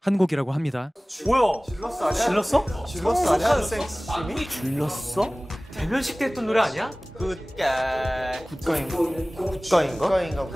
한 곡이라고 합니다. 뭐야? 질렀어 아니야? 질렀어? 질렀어 아니야? 성숙한 질렀어? 대면식 때 했던 노래 아니야? 굿가. 굿가인가? 굿가인가? 굿가인가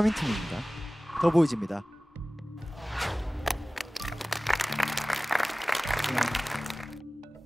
보다. 삼인 팀입니다. 더보이즈입니다.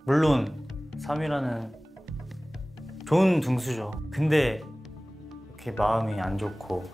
물론 3위라는 좋은 등수죠. 근데 이렇게 마음이 안 좋고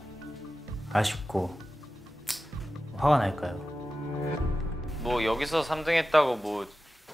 아쉽고 화가 날까요? 뭐 여기서 3등 했다고 뭐,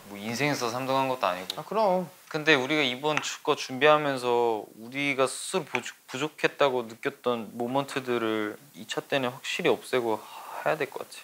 뭐 인생에서 3등 한 것도 아니고. 아 그럼. 근데 우리가 이번 주거 준비하면서 우리가 스스로 부족, 부족 했다고 느꼈던 모먼트들을 2차 때는 확실히 없애고 해야 될 것 같아.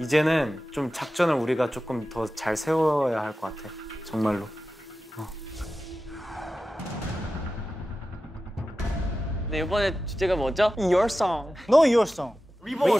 이제는 좀 작전을 우리가 조금 더 잘 세워야 할 것 같아. 정말로. 근데 이번에 주제가 뭐죠? Your song. No, your song. 리본.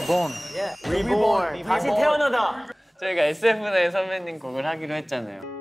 리본. 다시 태어나다. 저희가 SF9 선배님 곡을 하기로 했잖아요.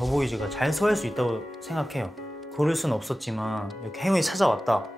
더보이즈가 잘 소화할 수 있다고 생각해요. 고를 순 없었지만 이렇게 행운이 찾아왔다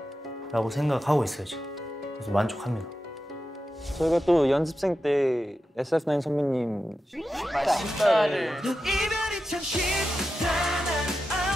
라고 생각하고 있어요 지금. 그래서 만족합니다. 저희가 또 연습생 때 SF9 선배님 신발을 이별이 참 쉽다 난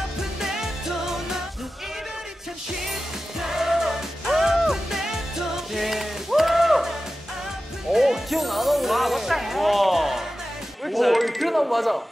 아픈데도 너 이별이 참 쉽다 난 아픈데도 오 기억나나 와 맞다. 와. 오 그런 안 맞아.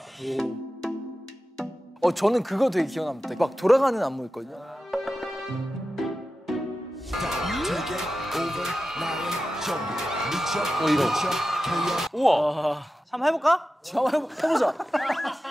어 저는 그거 되게 기억납니다. 막 돌아가는 안무 있거든요. 어 이거. 우와. 한번 해볼까? 한번 해보, 해보자.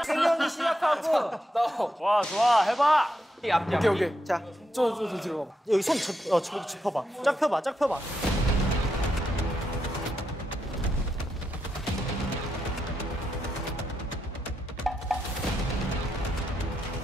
생명이 시작하고. 나. 와 좋아 해봐. 이 앞뒤 오케이 오케이. 자, 저저 저 들어가. 여기 손 짚, 어, 짚, 짚어봐. 쫙 펴봐. 쫙 펴봐.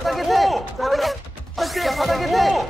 바닥에 대. 바닥에. 바닥에 바닥에 대.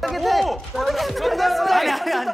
바닥에 대. 아니 아니 아니.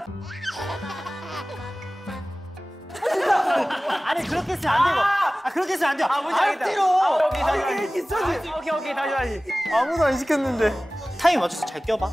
아니 그렇게 했으면 안 돼요. 아 그렇게 했으면 안 돼요. 아 뭔지 알겠다. 앞뒤로. 아, 오케이 다시 아니, 다시. 있어야지. 아, 오케이 오케이 다시 다시. 아무도 안 시켰는데. 타이밍 맞춰서 잘 껴봐.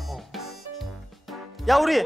야 우리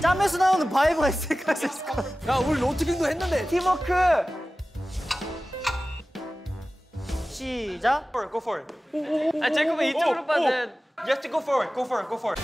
짬에서 나오는 vibe가 있을까 있을까? 야 우리 로투킹도 했는데. 팀워크. 시작. Go for it. 아 잠깐만 이쪽으로 빠져. You have to go for it. Go for it. Go for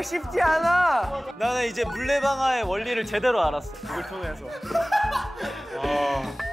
이거 쉽지 않아. 나는 이제 물레방아의 원리를 제대로 알았어. 이걸 통해서.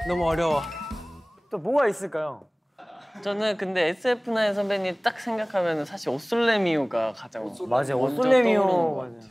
너무 어려워. 또 뭐가 있을까요? 저는 근데 SF9 선배님 딱 생각하면 사실 오솔레미오가 가장 맞아, 오솔레미오. 것 같아요.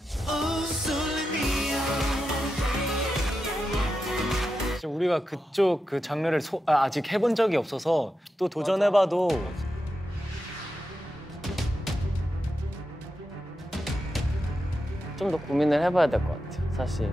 사실 우리가 그쪽 그 장르를 소- 아, 아직 해본 적이 없어서 또 도전해봐도 좀 더 고민을 해봐야 될 것 같아요. 사실.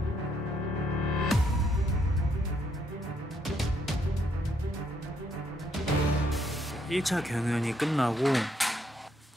일 차 경연이 끝나고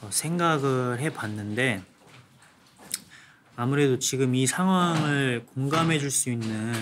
어, 생각을 해봤는데 아무래도 지금 이 상황을 공감해 줄 수 있는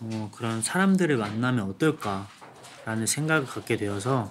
어, 그런 사람들을 만나면 어떨까라는 생각을 갖게 되어서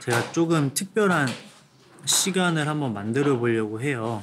제가 조금 특별한 시간을 한번 만들어 보려고 해요.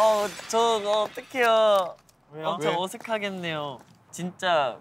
어, 저 어떡해요. 왜요? 엄청 왜? 어색하겠네요. 진짜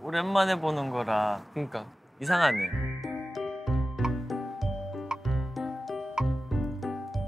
오랜만에 보는 거라. 그러니까. 이상하네요.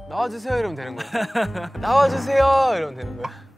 나와주세요 이러면 되는 거야. 나와주세요 이러면 되는 거야.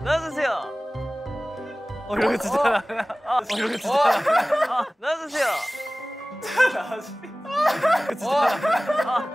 나와주세요. 어, 거 진짜. 아, 어, 이런 거 진짜. 아, 나와주세요. 나와주세요. 아.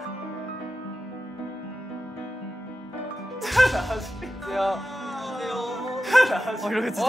어, 거 진짜.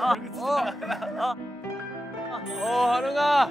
아, 아. 어 하루가.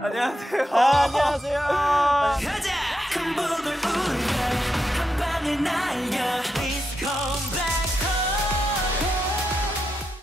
안녕하세요. 아, 안녕하세요.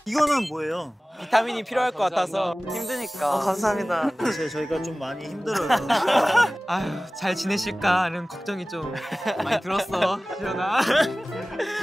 이거는 뭐예요? 비타민이 필요할 것 같아서 힘드니까. 어, 감사합니다. 제 저희가 좀 많이 힘들어요. 아유 잘 지내실까 하는 걱정이 좀 많이 들었어 시연아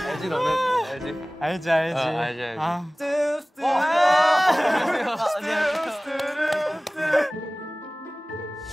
알지 너는 알지? 알지 알지 어, 알지, 알지. 아.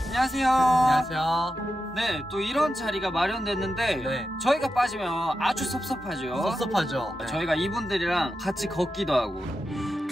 안녕하세요. 안녕하세요. 네, 또 이런 자리가 마련됐는데 저희가 빠지면 아주 섭섭하죠. 섭섭하죠. 저희가 이분들이랑 같이 걷기도 하고.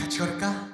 같이 걸을까?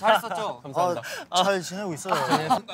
잘했었죠? 감사합니다. 아, 잘 지내고 있어요.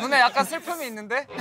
눈에 약간 슬픔이 있는데?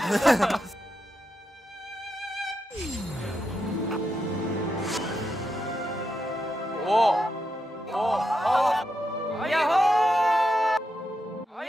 오. 오. 아. 야호! 와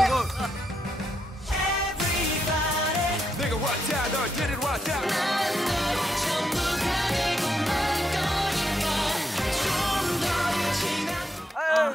이거 내가 왔다 널 데리러 왔다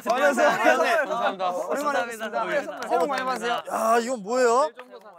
안녕하세요. 안녕하세요. 감사합니다. 오랜만에 감사합니다. 뵙습니다. 새해 복 많이 받으세요. 야, 이건 뭐예요?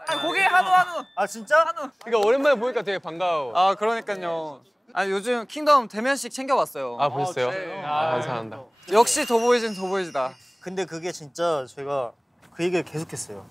아, 고기 한우 한우. 아, 진짜? 그러니까 오랜만에 보니까 되게 반가워. 아, 그러니까요. 아, 요즘 킹덤 대면식 챙겨봤어요. 아 보셨어요? 아 감사합니다. 역시 더보이즈는 더보이즈다. 근데 그게 진짜 저희가 그 얘기를 계속했어요.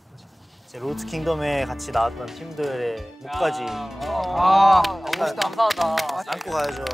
이제 Road to Kingdom에 같이 나왔던 팀들의 몫까지 아, 멋있다. 감사하다. 안고 가야죠.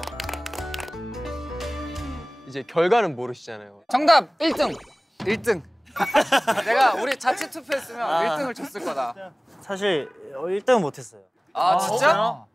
이제 결과는 모르시잖아요. 정답 1등. 1등. 내가 우리 자체 투표했으면 아. 1등을 줬을 거다. 사실 1등은 못했어요. 아, 진짜?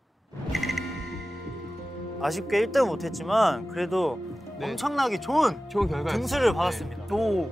아쉽게 1등은 못했지만 그래도 엄청나게 좋은 좋은 결과였어요. 등수를 받았습니다. 또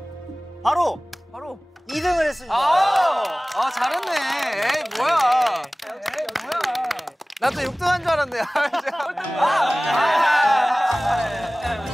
바로 바로 2등을 했습니다. 아, 아 잘했네. 에이, 뭐야. 에이, 뭐야. 나도 6등 한 줄 알았네.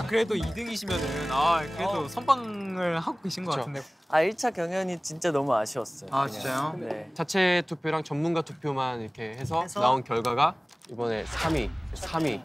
그래도 2등이시면은 아 그래도 선방을 하고 계신 것 같은데. 아 1차 경연이 진짜 너무 아쉬웠어요. 아, 그냥. 진짜요? 네. 자체 투표랑 전문가 투표만 이렇게 해서, 나온 결과가 이번에 3위, 3위,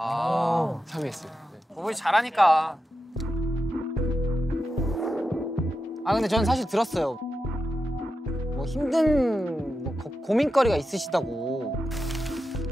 아. 3위 했어요. 네. 잘하니까. 아 근데 저는 사실 들었어요. 뭐 힘든 뭐 고, 고민거리가 있으시다고.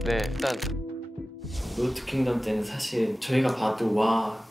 네, 일단 Road to Kingdom 때는 사실 저희가 봐도 와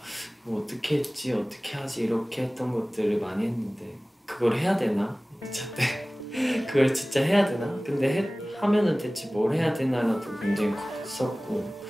뭐 어떻게 했지 어떻게 하지 이렇게 했던 것들을 많이 했는데 그걸 해야 되나 2차 때 그걸 진짜 해야 되나 근데 해, 하면은 대체 뭘 해야 되나라도 굉장히 컸었고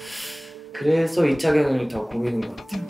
그래서 2차 경영이 더 고민인 것 같아요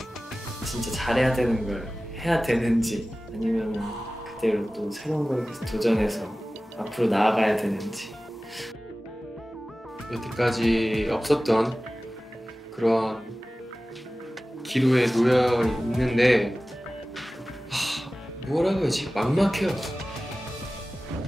진짜 잘해야 되는 걸 해야 되는지 아니면 그대로 또 새로운 걸 도전해서 앞으로 나아가야 되는지 여태까지 없었던 그런 기로에 놓여 있는데 하, 뭐라고 해야지 막막해요.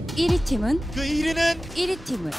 1위 팀은 그 1위는 1위 팀을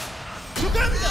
축하합니다.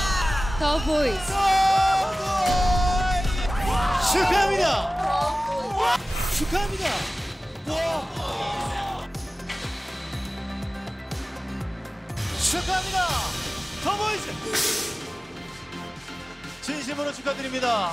더 보이즈 축하합니다. 축하합니다. 와. 축하합니다. 더보이즈. 진심으로 축하드립니다.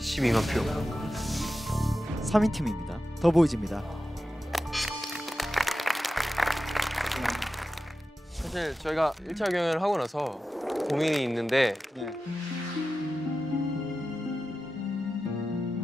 12만 표. 3위 팀입니다. 더보이즈입니다. 사실 저희가 1차 경연을 하고 나서 고민이 있는데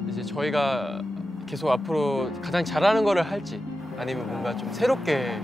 이제 저희가 계속 앞으로 가장 잘하는 거를 할지 아니면 뭔가 좀 새롭게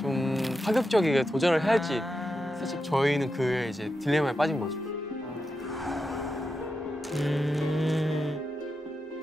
좀 파격적이게 도전을 해야 할지. 사실 저희는 그에 이제 딜레마에 빠진 거죠.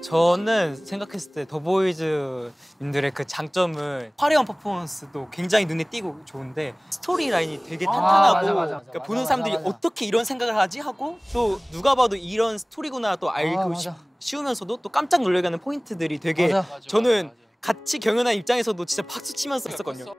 저는 생각했을 때 더보이즈님들의 그 장점은 화려한 퍼포먼스도 굉장히 눈에 띄고 좋은데 스토리 라인이 되게 아, 탄탄하고 맞아, 맞아, 맞아. 그러니까 보는 맞아, 사람들이 맞아. 어떻게 이런 생각을 하지 하고 또 누가 봐도 이런 스토리구나 또 알고 아. 쉬우면서도 또 깜짝 놀라게 하는 포인트들이 되게 저는 같이 경연한 입장에서도 진짜 박수 치면서 했었거든요.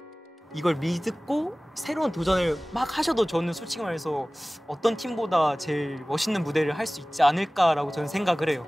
이걸 믿고 새로운 도전을 막 하셔도 저는 솔직히 말해서 어떤 팀보다 제일 멋있는 무대를 할 수 있지 않을까라고 저는 생각을 해요.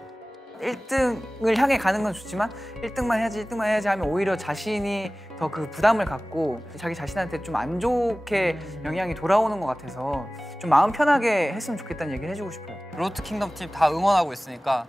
1등을 향해 가는 건 좋지만 1등만 해야지 1등만 해야지 하면 오히려 자신이 더 그 부담을 갖고 자기 자신한테 좀 안 좋게 영향이 돌아오는 것 같아서 좀 마음 편하게 했으면 좋겠다는 얘기를 해주고 싶어요. Road to Kingdom 팀 다 응원하고 있으니까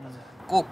꼭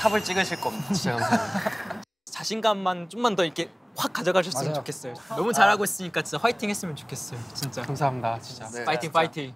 탑을 찍으실 겁니다. 진짜 감사합니다. 자신감만 좀만 더 이렇게 확 가져가셨으면 맞아요. 좋겠어요. 너무 잘하고 있으니까 진짜 화이팅 했으면 좋겠어요. 진짜. 감사합니다, 진짜. 네, 파이팅 파이팅.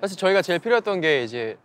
사실 저희가 제일 필요했던 게 이제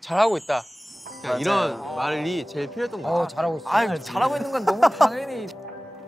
잘하고 있다. 그냥 맞아요. 이런 말이 제일 필요했던 것 같아요. 잘하고 있어. 아 잘하고 있는 건 너무 당연히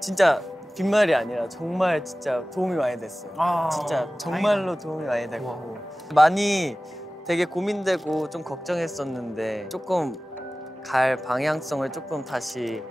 진짜 빈말이 아니라 정말 진짜 도움이 많이 됐어요. 진짜 정말로 도움이 많이 됐고 많이 되게 고민되고 좀 걱정했었는데 조금 갈 방향성을 조금 다시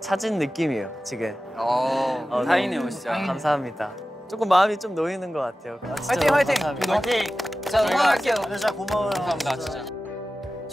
찾은 느낌이에요 지금. 어, 다행이네요, 너무 진짜. 감사합니다. 조금 마음이 좀 놓이는 것 같아요. 아, 진짜 화이팅, 화이팅! 감사합니다. 화이팅! 자, 응원할게요. 진짜 고마워요. 감사합니다 진짜.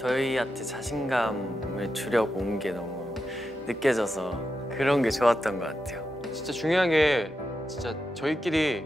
저희한테 자신감을 주려고 온 게 너무 느껴져서 그런 게 좋았던 것 같아요. 진짜 중요한 게 진짜 저희끼리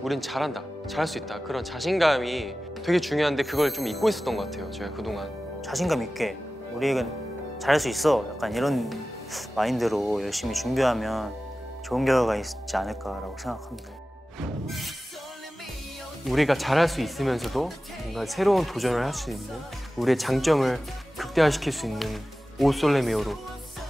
우린 잘한다, 잘할 수 있다 그런 자신감이 되게 중요한데 그걸 좀 잊고 있었던 것 같아요. 저희가 그동안. 자신감 있게 우리에겐 잘할 수 있어. 약간 이런 마인드로 열심히 준비하면 좋은 결과가 있지 않을까라고 생각합니다. 우리가 잘할 수 있으면서도 뭔가 새로운 도전을 할 수 있는 우리의 장점을 극대화시킬 수 있는 오솔레미오로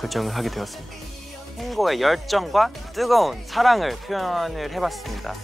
결정을 하게 되었습니다. 행고의 열정과 뜨거운 사랑을 표현을 해봤습니다.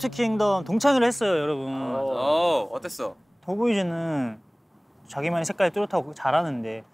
루트 킹덤 동창회를 했어요, 여러분. 어, 어땠어? 더보이즈는 자기만의 색깔이 뚜렷하고 잘하는데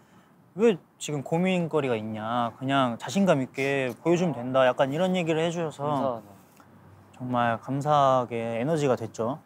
왜 지금 고민거리가 있냐? 그냥 자신감 있게 보여주면 된다. 약간 이런 얘기를 해주셔서 정말 감사하게 에너지가 됐죠.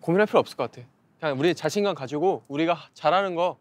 고민할 필요 없을 것 같아. 그냥 우리 자신감 가지고 우리가 잘하는 거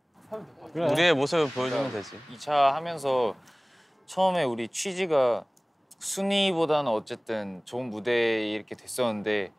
우리의 모습을 보여주면 되지. 2차 하면서 처음에 우리 취지가 순위보다는 어쨌든 좋은 무대에 이렇게 됐었는데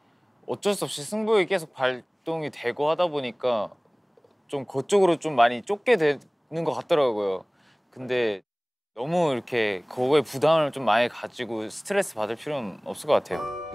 어쩔 수 없이 승부에 계속 발동이 되고 하다 보니까 좀 그쪽으로 좀 많이 쫓게 되는 것 같더라고요. 근데 너무 이렇게 그거에 부담을 좀 많이 가지고 스트레스 받을 필요는 없을 것 같아요.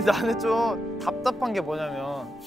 근데 나는 좀 답답한 게 뭐냐면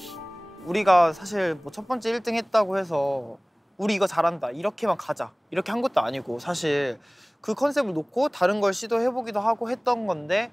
우리가 사실 뭐 첫 번째 1등 했다고 해서 우리 이거 잘한다 이렇게만 가자 이렇게 한 것도 아니고 사실 그 컨셉을 놓고 다른 걸 시도해 보기도 하고 했던 건데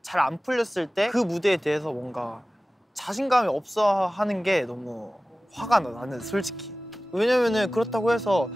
잘 안 풀렸을 때 그 무대에 대해서 뭔가 자신감이 없어 하는 게 너무 화가 나 나는 솔직히. 왜냐면은 그렇다고 해서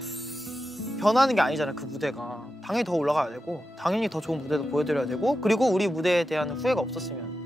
변하는 게 아니잖아 그 무대가. 당연히 더 올라가야 되고 당연히 더 좋은 무대도 보여드려야 되고 그리고 우리 무대에 대한 후회가 없었으면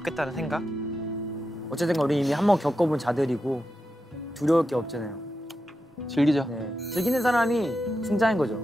좋겠다는 생각 어쨌든 우리 이미 한 번 겪어본 자들이고 두려울 게 없잖아요. 즐기자. 네. 즐기는 사람이 승자인 거죠.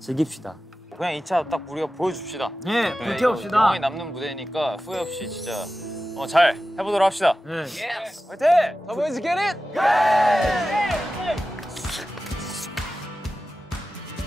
즐깁시다. 그냥 2차 딱 우리가 보여줍시다. 네, 이거 불태웁시다. 영원히 남는 무대니까 후회 없이 진짜 어, 잘 해보도록 합시다. 네. 화이팅! 더 보이즈 get it!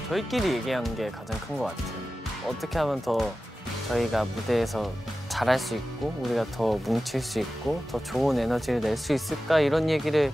저희끼리 얘기한 게 가장 큰 것 같아요. 어떻게 하면 더 저희가 무대에서 잘할 수 있고 우리가 더 뭉칠 수 있고 더 좋은 에너지를 낼 수 있을까 이런 얘기를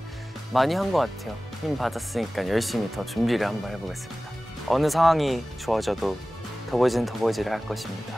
많이 한 것 같아요. 힘 받았으니까 열심히 더 준비를 한번 해보겠습니다. 어느 상황이 좋아져도 더보이즈는 더보이즈를 할 것입니다.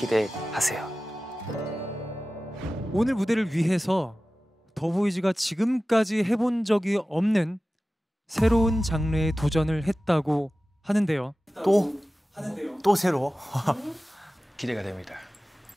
기대하세요. 오늘 무대를 위해서 더보이즈가 지금까지 해본 적이 없는 새로운 장르의 도전을 했다고 하는데요. 또? 또 새로? 기대가 됩니다.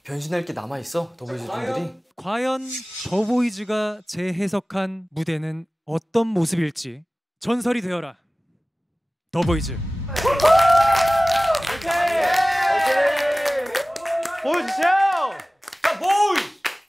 변신할 게 남아 있어 더보이즈 분들이. 과연 더보이즈가 재해석한 무대는 어떤 모습일지 전설이 되어라. 더보이즈. 보여주세요! 컴볼!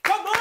컴볼!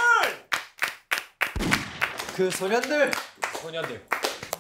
그 소년들! 소년들.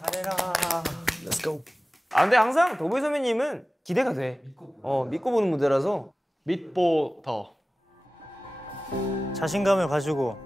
잘해라. Let's go. 아 근데 항상 도보이 선배님은 기대가 돼. 어 믿고 보는 무대라서. 믿보 더. 자신감을 가지고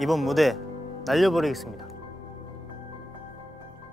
이번 무대 날려버리겠습니다.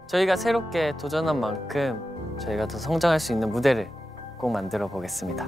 저희가 새롭게 도전한 만큼 저희가 더 성장할 수 있는 무대를 꼭 만들어 보겠습니다.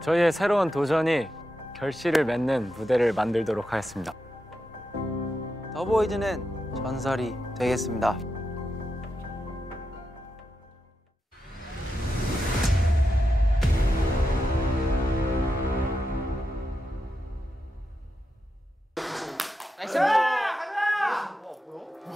저희의 새로운 도전이 결실을 맺는 무대를 만들도록 하겠습니다. 더보이즈는 전설이 되겠습니다.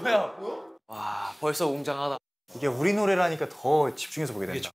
뭐야? 와 벌써 웅장하다. 이게 우리 노래라니까 더 집중해서 보게 된다.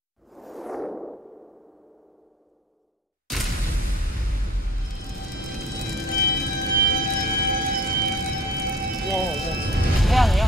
태양이요?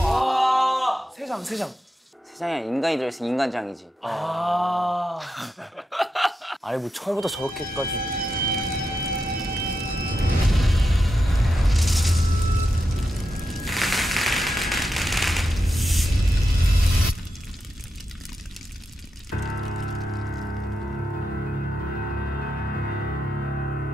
와, 세 장, 세 장. 세 세상에 인간이 들어있어 인간장이지. 아. 아니 뭐 처음부터 저렇게까지.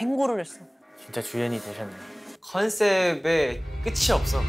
와 탱고를 했어. 진짜 주연이 되셨네. 컨셉에 끝이 없어.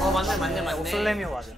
어 맞네 맞네 맞네. 오솔레미 맞아. 비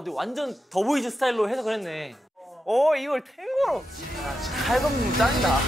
근데 완전 더보이즈 스타일로 해석을 했네. 오 이걸 탱고로. 칼군무 짱이다.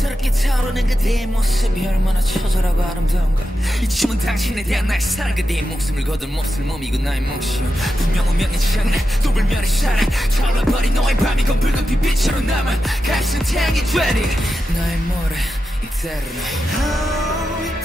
Oh 고통스럽게 타오르는 그대의 모습이 얼마나 처절하고 아름다운가. 이 춤은 당신에 대한 나의 사랑 그대의 목숨을 거둘 몹쓸 몸이고 나의 몫이요 분명 운명의 장난 또 불멸의 사랑 차올라버린 너의 밤이 건 붉은 빛으로 남아 가슴 태양이 되리 나의 모래 이대로는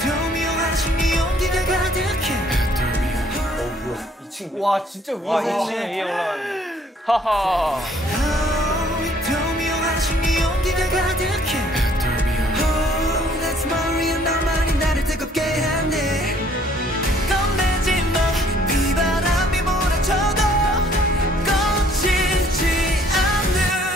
또 미워하신 네 용기가 가득해. 어 뭐야 이 친구. 와 진짜 와, 위에 올라갔네. 하하.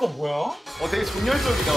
효과 뭐야? 어 되게 정열적이다.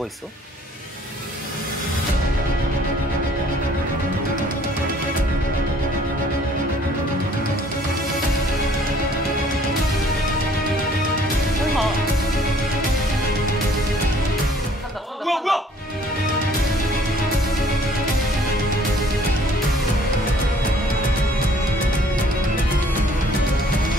뭐가 있어?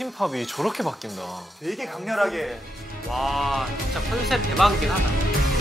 이 라틴 팝이 저렇게 바뀐다. 되게 강렬하게. 와 진짜 컨셉 대박이긴 하다.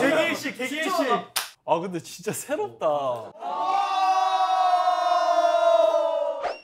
개개인식 개개인식. 아 근데 진짜 새롭다.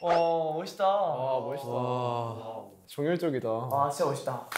어 멋있다. 아 멋있다. 정열적이다. 아 진짜 멋있다.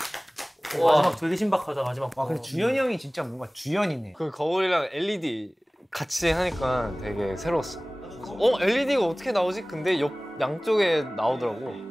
마지막 되게 신박하다 마지막. 와 근데 주현이 형이 진짜 뭔가 주연이네. 그 거울이랑 LED 같이 하니까 되게 새로웠어. 어 LED가 어떻게 나오지? 근데 옆 양쪽에 나오더라고.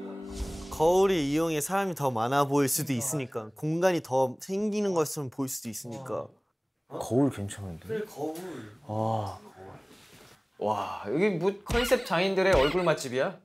거울을 이용해 사람이 더 많아 보일 수도 있으니까 공간이 더 생기는 것처럼 보일 수도 있으니까 거울 괜찮은데? 거울 와. 와 여기 뭐 컨셉 장인들의 얼굴 맛집이야?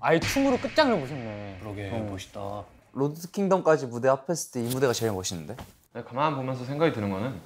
아예 춤으로 끝장을 보셨네. 그러게 멋있다. Road to Kingdom까지 무대 합했을 때 이 무대가 제일 멋있는데? 내가 가만 보면서 생각이 드는 거는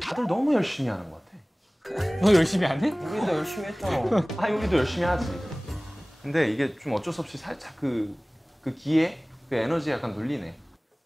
다들 너무 열심히 하는 것 같아. 너 열심히 안 해? 우리도 열심히 했잖아. 아니 우리도 열심히 하지. 근데 이게 좀 어쩔 수 없이 살짝 그, 그 기에 그 에너지 약간 눌리네.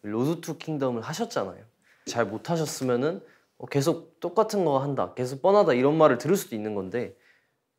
로드 투 킹덤을 하셨잖아요. 잘 못하셨으면은 어, 계속 똑같은 거 한다, 계속 뻔하다 이런 말을 들을 수도 있는 건데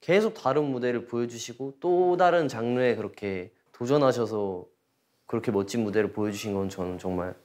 계속 다른 무대를 보여주시고 또 다른 장르에 그렇게 도전하셔서 그렇게 멋진 무대를 보여주신 건 저는 정말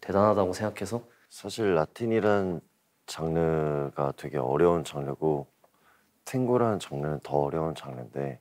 대단하다고 생각해서. 사실 라틴이란 장르가 되게 어려운 장르고 탱고라는 장르는 더 어려운 장르인데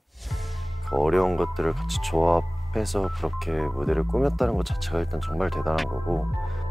그 어려운 것들을 같이 조합 해서 그렇게 무대를 꾸몄다는 것 자체가 일단 정말 대단한 거고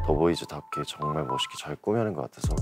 더보이즈답게 정말 멋있게 잘 꾸며낸 것 같아서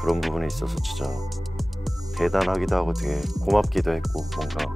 그런 부분에 있어서 진짜 대단하기도 하고 되게 고맙기도 했고 뭔가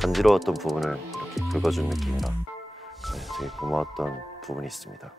간지러웠던 부분을 이렇게 긁어준 느낌이라 네, 되게 고마웠던 부분이 있습니다.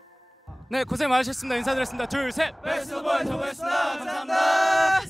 네 고생 많으셨습니다 인사드렸습니다 둘 셋 be the best 더보이즈였습니다. 감사합니다.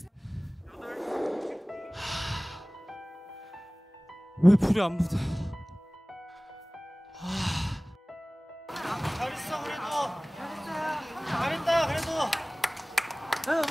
왜 불이 안 붙어 잘했어 그래도. 잘했다 그래도.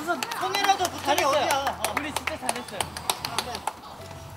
우선 손이라도 붙으니 어디야? 우리 진짜 잘했어요.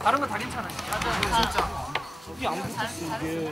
다른 거 다 괜찮아. 맞아, 진짜. 여기 안 붙었어 이게.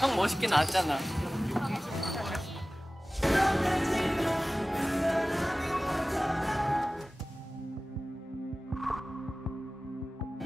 형 멋있게 나왔잖아.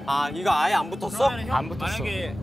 아 이거 아예 안 붙었어? 안 붙었어. 만약에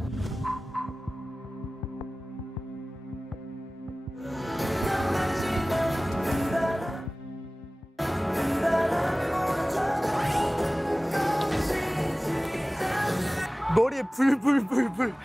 머리에 불불불불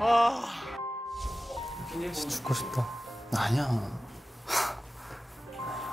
아 죽고 싶다. 아니야.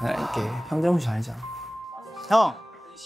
이렇게 형 잘못이 아니잖아. 형,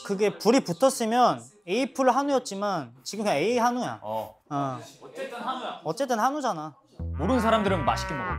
그게 불이 붙었으면 A 풀 한우였지만 지금 그냥 A 한우야. 어. 어쨌든 한우야. 어쨌든 한우잖아. 모르는 사람들은 맛있게 먹어.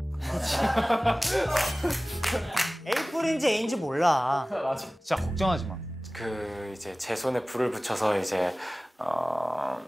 A 풀인지 A인지 몰라. 진짜 걱정하지 마. 그 이제 제 손에 불을 붙여서 이제 어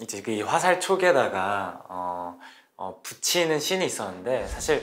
이제 그 이 화살 촉에다가 어, 어 붙이는 씬이 있었는데 사실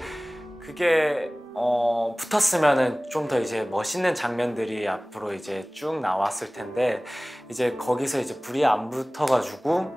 그게 어 붙었으면은 좀 더 이제 멋있는 장면들이 앞으로 이제 쭉 나왔을 텐데 이제 거기서 이제 불이 안 붙어가지고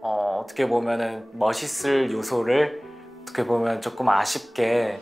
어 어떻게 보면은 멋있을 요소를 어떻게 보면 조금 아쉽게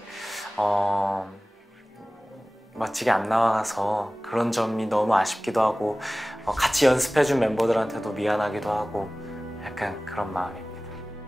어 멋지게 안 나와서 그런 점이 너무 아쉽기도 하고 어, 같이 연습해준 멤버들한테도 미안하기도 하고 약간 그런 마음입니다.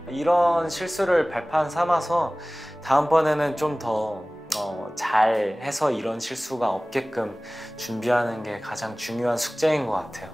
이런 실수를 발판 삼아서 다음번에는 좀더 어, 잘 해서 이런 실수가 없게끔 준비하는 게 가장 중요한 숙제인 것 같아요.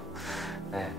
네.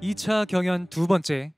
2차 경연 두 번째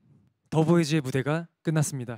더보이즈의 무대가 끝났습니다.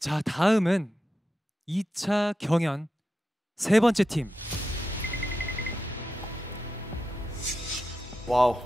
자, 다음은 2차 경연 세 번째 팀. wow.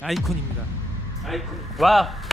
아이콘입니다. 와.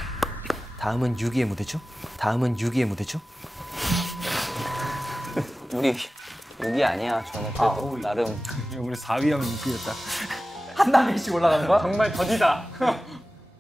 다음은 6위의 무대죠? 다음은 6위의 무대죠? 우리 6위 아니야. 저는 그래도 나름 우리 4위 하면 6위였다. 한 단계씩 올라가는 거야? 정말 더디다.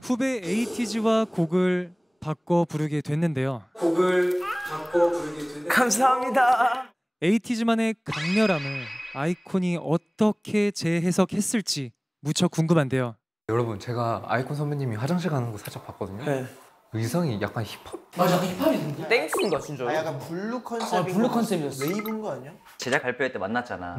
후배 에이티즈와 곡을 바꿔 부르게 됐는데요. 곡을 바꿔 부르게 됐는데 감사합니다. 에이티즈만의 강렬함을 아이콘이 어떻게 재해석했을지 무척 궁금한데요. 여러분 제가 아이콘 선배님이 화장실 가는 거 살짝 봤거든요. 네. 의상이 약간 힙합. 맞아, 힙합이던데. Thanxx인가 진짜. 아 약간 blue 컨셉인 blue 거 컨셉이었어. Wave인 거 아니야? 제작 발표회 때 만났잖아.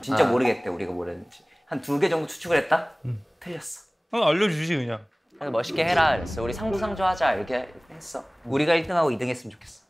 진짜 아. 모르겠대 우리가 뭐랬는지. 한 두 개 정도 추측을 했다. 틀렸어. 아, 알려주지 그냥. 그래서 멋있게 해라 그랬어. 우리 상부상조 하자 이렇게 했어. 우리가 1등하고 2등 했으면 좋겠어.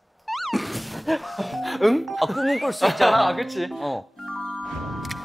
응? 아 꿈은 꿀 수 있잖아. 아, 그치. 어.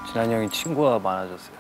진한이 형이 친구가 많아졌어요.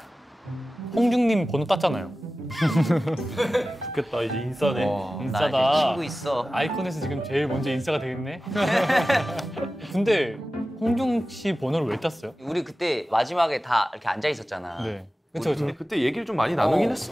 홍중님 번호 땄잖아요. 좋겠다 이제 인싸네. 와, 인싸다. 나 이제 친구 있어. 아이콘에서 지금 제일 먼저 인싸가 되겠네. 근데 홍중 씨 번호를 왜 땄어요? 우리 그때 마지막에 다 이렇게 앉아 있었잖아. 네. 그쵸, 그쵸. 그때 얘기를 좀 많이 나누긴 했어.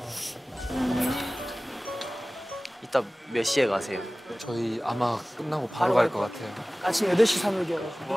이따 몇 시에 가세요? 저희 아마 끝나고 바로 갈것 같아요. 아침 8시 산울기여가지고.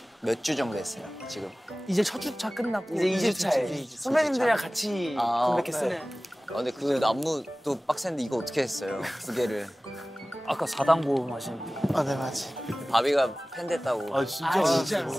몇주 정도 했어요 지금? 이제 첫 주차 끝났고 이제 이 주차예요. 이제 선배님들이랑 같이 아, 컴백했어요. 네. 아, 근데 그 안무도 빡센데 이거 어떻게 했어요? 두 개를. 아까 4당고 마신. 아, 네, 맞지. 바비가 팬 됐다고. 아, 진짜? 아, 진짜로?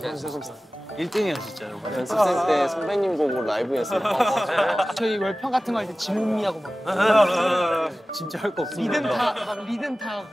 1등이야 진짜로. 연습생 때 선배님 보고 라이브였어요. 저희 월평 같은 거 할 때 지문미하고 막 진짜 할 거 없어. 리듬 타, 막 리듬 타고.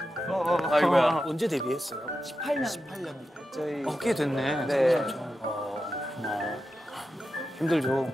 아이고야. 언제 데뷔했어요? 18년. 18년. 저희 어, 꽤 됐네. 네. 힘들죠.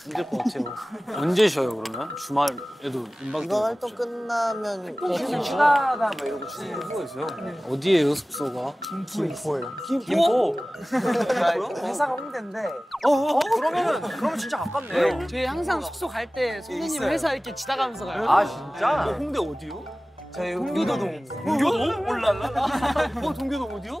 힘들 것 같아요. 언제 쉬어요 그러면? 주말에도 음악 이번 활동 끝나면 휴가가 뭐 이러고 주세요. 휴가 있어요? 어디에요 숙소가? 김포요. 김포? 회사가 홍대인데. 어, 그러면은 그러면 진짜 가깝네. 저희 항상 숙소 갈 때 선배님 있어요. 회사 이렇게 지나가면서 가요. 아, 진짜? 네. 홍대 어디요? 저희 동교동. 동교동? 올랄라. 어 동교동 어디요?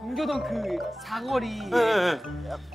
동교동 그 사거리 네,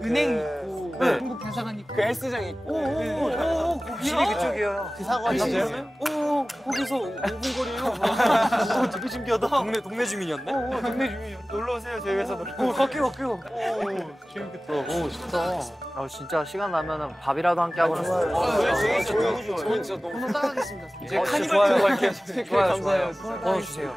은행 있고 네. 한국 대사관 있고 그 헬스장 있고. 오오오 거기요? 집이 그쪽이에요. 그 사거리 아? 진짜요? 오, 거기서 5분 거리예요. 오, 되게 신기하다. 동네 동네 주민이었네. 오, 동네 주민. 놀러 오세요. 저희 회사 놀러. 오, 갈게요, 갈게요. 오, 재밌겠다. 오, 좋다. 아 진짜 시간 나면은 밥이라도 함께 하고 싶어요. 아, 네, 저희 좋아요. 저희 진짜 너무 번호 따라가겠습니다. 이제 어, 카니발 좋아요. 타고 갈게요. 좋아요, 감사해요. 좋아요. 번호 주세요.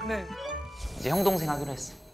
네. 이제 형 동생 하기로 했어.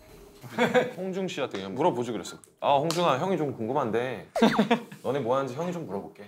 홍중 씨한테 그냥 물어보지 그랬어. 아 홍중아 형이 좀 궁금한데 너네 뭐 하는지 형이 좀 물어볼게.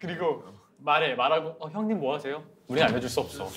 그리고 말해 말하고 어, 형님 뭐 하세요? 우리 알려줄 수 없어.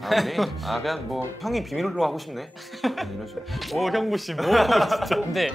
아 우리 아 그냥 뭐 형이 비밀로 하고 싶네. 이런 식으로. 오 형부심. 오 진짜. 근데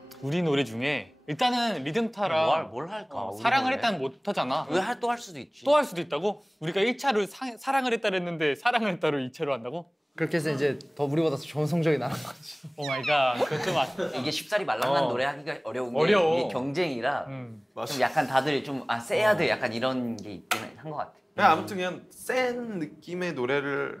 우리 노래 중에 일단은 리듬 타랑 뭘, 뭘 할까? 어, 사랑을 노래? 했다는 못 하잖아. 왜 또 할 수도 있지. 또 할 수도 있다고? 우리가 1차로 사 랑을 했다 그랬는데 사랑을 했다로 2차로 한다고? 그렇게 해서 이제 더 우리보다 더 좋은 성적이 나는 거지. oh my God. 그건 좀 아... 이게 쉽사리 말랑난 어. 노래 하기가 어려운 게 어려워. 이게 경쟁이라 음. 좀 약간 다들 좀 아 세야 돼 약간 이런 게 있긴 한 것 같아. 그냥 아무튼 그냥 센 느낌의 노래를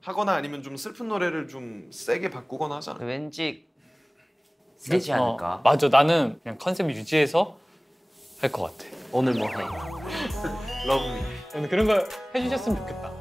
하거나 아니면 좀 슬픈 노래를 좀 세게 바꾸거나 하잖아. 왠지 세지 않을까? 어, 맞아. 나는 그냥 컨셉을 유지해서 할 것 같아. 오늘 뭐 해? 러브미. 그런 거 해주셨으면 좋겠다.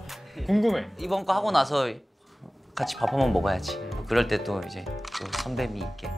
궁금해. 이번 거 하고 나서 같이 밥 한번 먹어야지. 그럴 때 또 이제 또 선배미 있게.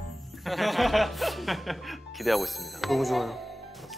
기대하고 있습니다. 너무 좋아요.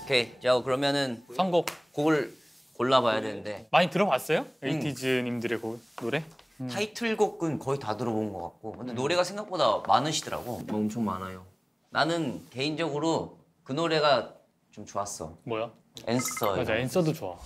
오케이. 자 그러면은 선곡 곡을 골라봐야 되는데 많이 들어봤어요? 에이티즈님들의 곡, 노래? 타이틀곡은 거의 다 들어본 것 같고 근데 노래가 생각보다 많으시더라고. 엄청 많아요. 나는 개인적으로 그 노래가 좀 좋았어. 뭐야? Answer. 맞아, Answer도 좋아.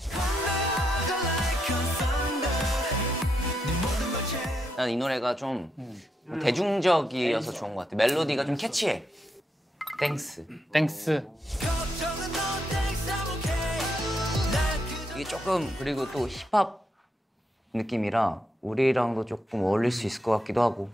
난 이 노래가 좀 대중적이어서 좋은 것 같아. 멜로디가 좀 catchy해. Thanxx. Thanxx. 이게 조금 그리고 또 힙합 느낌이라 우리랑도 조금 어울릴 수 있을 것 같기도 하고.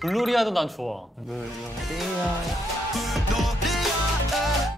블루리아도 난 좋아.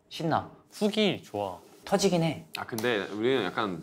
신나. hook이 좋아. 터지긴 해. 아 근데 우리는 약간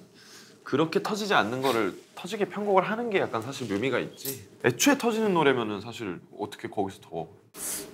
그렇게 터지지 않는 거를 터지게 편곡을 하는 게 약간 사실 묘미가 있지. 애초에 터지는 노래면은 사실 어떻게 거기서 더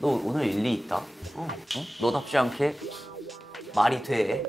너 오늘 일리 있다. 어. 너답지 않게 말이 돼.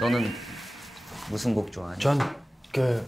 너는 무슨 곡 좋아해? 전그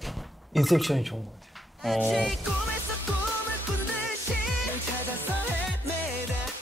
인셉션이 좋은 것 같아요. 어.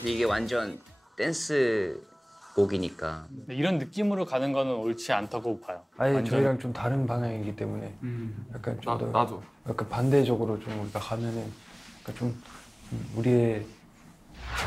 이게 완전 댄스 곡이니까. 이런 느낌으로 가는 거는 옳지 않다고 봐요. 아예 완전- 저희랑 좀 다른 방향이기 때문에 음. 약간 나- 좀더 나도. 약간 반대적으로 좀 우리가 가면은 약간 좀 음, 우리의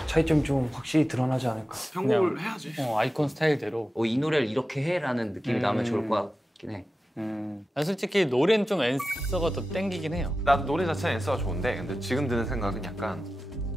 차이점이 좀 확실히 드러나지 않을까. 그냥, 어, 아이콘 스타일대로. 어, 이 노래를 이렇게 해라는 느낌이 음. 나면 좋을 것 같긴 해. 음. 난 솔직히 노래는 좀 Answer가 더 땡기긴 해요. 나도 노래 자체는 Answer가 좋은데 근데 지금 드는 생각은 약간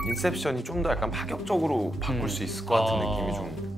Inception이 좀 더 약간 파격적으로 바꿀 수 있을 것 같은 아. 느낌이 좀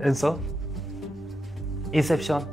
Answer? Inception?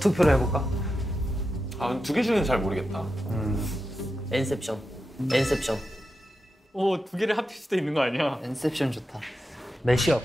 투표를 해볼까? 아, 두 개 중에는 잘 모르겠다. Inception. Inception. 오, 두 개를 합칠 수도 있는 거 아니야? Inception 좋다. Mashup.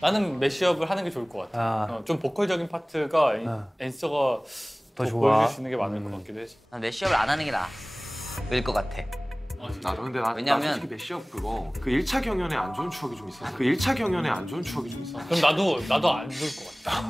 나는 mashup을 하는 게 좋을 것 같아. 어, 좀 보컬적인 파트가 아. Answer가 더, 더 좋아. 보여줄 수 있는 게 많을 것 같기도 해. 난 mashup을 안 하는 게 나을 것 같아. 나도 근데 나, 왜냐면- 나 솔직히 mashup 그거 그 1차 경연에 안 좋은 추억이 좀 있어. 그 1차 경연에 안 좋은 추억이 좀 있어. 그럼 나도 나도 안 좋을 것 같아.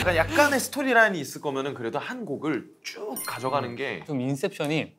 약간 약간의 storyline이 있을 거면은 그래도 한 곡을 쭉 가져가는 게 좀 Inception이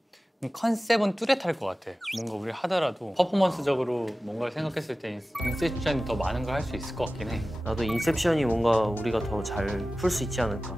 컨셉은 뚜렷할 것 같아. 뭔가 우리 하더라도 퍼포먼스적으로 뭔가를 생각했을 때 Inception이 더 많은 걸 할 수 있을 것 같긴 해. 나도 Inception이 뭔가 우리가 더 잘 풀 수 있지 않을까.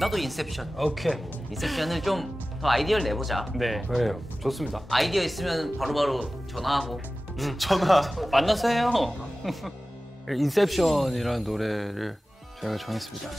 나도 Inception. 오케이. Inception을 좀 더 아이디어를 내보자. 네. 그래요. 좋습니다. 아이디어 있으면 바로바로 전화하고. 전화. 만나서 해요. 인셉션이라는 노래를 저희가 정했습니다.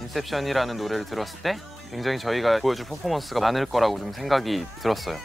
인셉션이라는 노래를 들었을 때 굉장히 저희가 보여줄 퍼포먼스가 많을 거라고 좀 생각이 들었어요.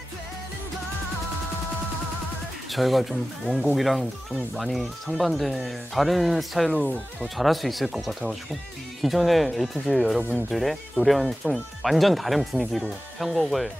저희가 좀 원곡이랑 좀 많이 상반된 다른 스타일로 더 잘할 수 있을 것 같아가지고 기존의 에이티즈 여러분들의 노래는 좀 완전 다른 분위기로 편곡을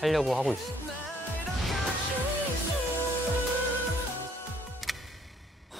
하려고 하고 있어.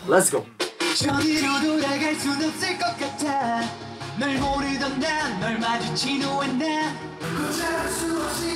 Let's go. 전으로 돌아갈 순 없을 것 같아 널 모르던 난널 마주친 후에 난 고잘할 수 없이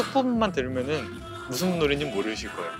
훅부분만 들으면은 무슨 노래인지 모르실 거예요.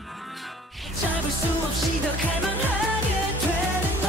잡을 수 없이 더 갈망하게 되는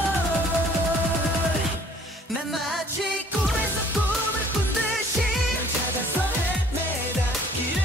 걸난 마치 꿈에서 꿈을 꾼 듯이 널 찾아서 헤매다 길을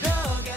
잃어가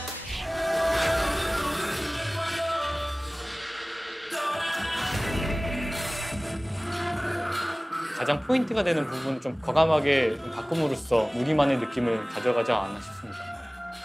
가장 포인트가 되는 부분을 좀 과감하게 좀 바꿈으로써 우리만의 느낌을 가져가지 않았나 싶습니다.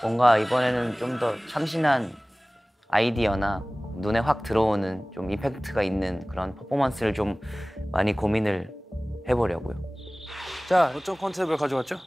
뭔가 이번에는 좀 더 참신한 아이디어나 눈에 확 들어오는 좀 임팩트가 있는 그런 퍼포먼스를 좀 많이 고민을 해보려고요. 자, 어떤 컨셉을 가져갔죠?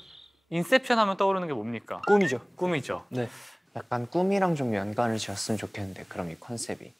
인셉션 하면 떠오르는 게 뭡니까? 꿈이죠. 꿈이죠. 네. 약간 꿈이랑 좀 연관을 지었으면 좋겠는데 그럼 이 컨셉이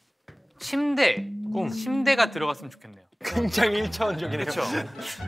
침대, 꿈, 침대가 들어갔으면 좋겠네요. 굉장히 일차원적이네요. 그렇죠.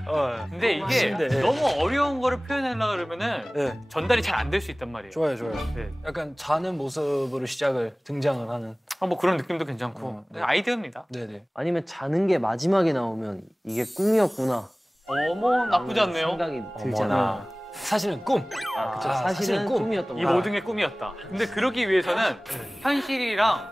어. 근데 이게 예. 너무 어려운 거를 표현하려고 그러면은 네. 전달이 잘 안 될 수 있단 말이에요. 좋아요, 좋아요. 네. 약간 자는 모습으로 시작을 등장을 하는. 아, 뭐 그런 느낌도 괜찮고 어, 네. 아이디어입니다. 네네. 아니면 자는 게 마지막에 나오면 이게 꿈이었구나. 어머 나쁘지 않네요. 생각이. 들잖아. 사실은 꿈. 아, 그쵸, 사실은 꿈 이었던 이 거야. 모든 게 꿈이었다. 근데 그러기 위해서는 현실이랑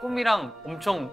꿈이랑 엄청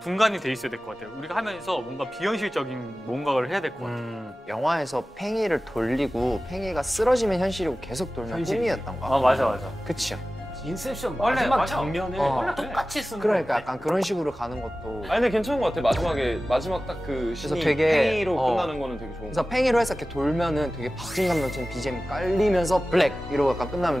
분간이 돼 있어야 될 것 같아요. 우리가 하면서 뭔가 비현실적인 뭔가를 해야 될 것 같아요. 음. 영화에서 팽이를 돌리고 팽이가 쓰러지면 현실이고 계속 돌면 현실. 꿈이었던가? 아 맞아 맞아. 그쵸? 인셉션 원래 마지막 맞아. 장면에 어. 원래 똑같이 쓰는 그러니까 약간 그런 식으로 가는 것도 아니 근데 괜찮은 것 같아. 마지막에 마지막 딱 그 그래서 신이 되게 팽이로 어, 끝나는 거는 되게 좋은 그래서 거 팽이로 해서 이렇게 돌면은 되게 박진감 넘치는 BGM 깔리면서 블랙 이러고 약간 끝나면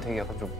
되게 약간 좀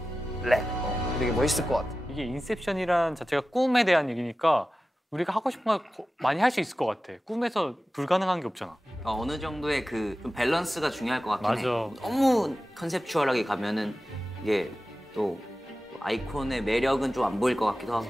블랙 어, 되게 멋있을 것 같아. 이게 Inception이란 자체가 꿈에 대한 얘기니까 우리가 하고 싶은 걸 거- 많이 할 수 있을 것 같아. 꿈에서 불가능한 게 없잖아. 어, 어느 정도의 그 좀 밸런스가 중요할 것 같긴 해. 맞아. 너무 conceptual하게 가면은 이게 또 아이콘의 매력은 좀 안 보일 것 같기도 하고.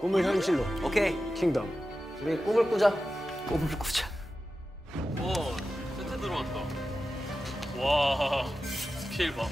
꿈을 현실로. 오케이. 킹덤. 우리 꿈을 꾸자. 꿈을 꾸자. 오, 세트 들어왔다. 와, 스케일 봐.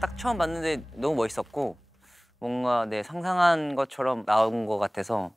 딱 처음 봤는데 너무 멋있었고 뭔가 내 상상한 것처럼 나온 것 같아서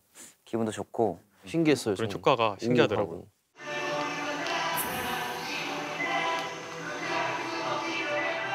기분도 좋고 신기했어요. 그런 효과가 신기하더라고요.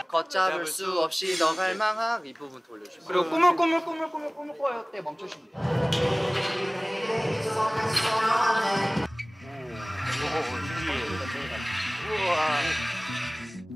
걷잡을 수 없이 너 갈망한 이 부분 돌려주세요. 그리고 꿈을 꿈을 꿈을 꿈을 꿈을 꿔요 때 멈추시면 돼요.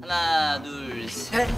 하나 둘 셋.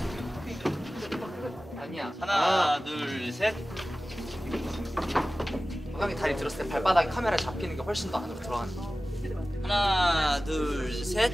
아니야. 하나 둘 셋. 형이 다리 들었을 때 발바닥이 카메라에 잡히는 게 훨씬 더 안으로 들어가는 느낌. 하나 둘 셋.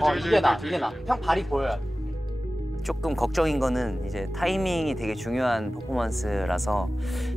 어 이게 나 이게 나. 형 발이 보여야 돼. 조금 걱정인 거는 이제 타이밍이 되게 중요한 퍼포먼스라서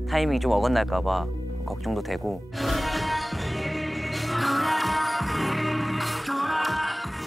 타이밍이 좀 어긋날까 봐 걱정도 되고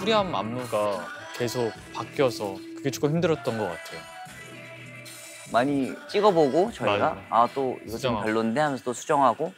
후리한 안무가 계속 바뀌어서 그게 조금 힘들었던 것 같아요. 많이 찍어보고 저희가 맞아요. 아 또 이거 좀 수정하고. 별론데 하면서 또 수정하고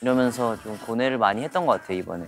이러면서 좀 고뇌를 많이 했던 것 같아요 이번에.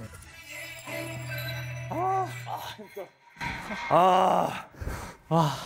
아. 아.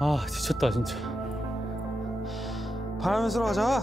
아 지쳤다 진짜. 바람 쐬러 가자.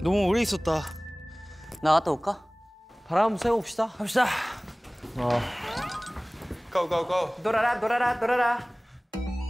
너무 오래 있었다. 나갔다 올까? 바람 쐬봅시다. 갑시다. 어. 고 고 고. 놀아라 놀아라 놀아라.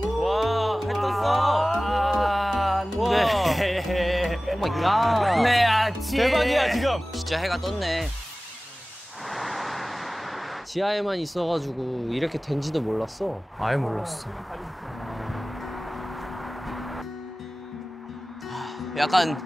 와, 해 떴어. 아, 네. oh my God. 네, 아침. 대박이야, 지금. 진짜 해가 떴네. 지하에만 있어가지고 이렇게 된지도 몰랐어. 아예 몰랐어. 약간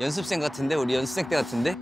연습생 같은데 우리 연습생 때 같은데?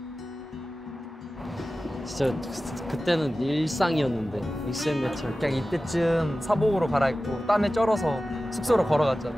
진짜 그- 그때는 일상이었는데 익셀 매트. 그냥 이때쯤 사복으로 갈아입고 땀에 쩔어서 숙소로 걸어갔잖아.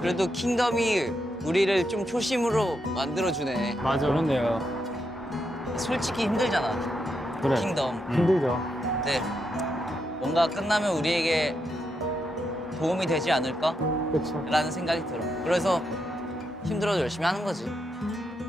그래도 킹덤이 우리를 좀 초심으로 만들어주네. 맞아. 그렇네요. 솔직히 힘들잖아. 그래. 킹덤. 힘들죠. 네. 뭔가 끝나면 우리에게 도움이 되지 않을까? 그렇죠. 라는 생각이 들어. 그래서 힘들어도 열심히 하는 거지.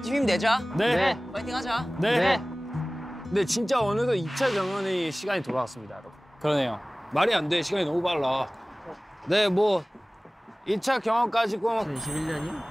힘내자. 네. 파이팅 하자. 네. 근데 진짜 어느덧 2차 경연의 시간이 돌아왔습니다, 여러분. 그러네요. 말이 안 돼. 시간이 너무 빨라. 네, 뭐 2차 경험까지 꼭 21년이요?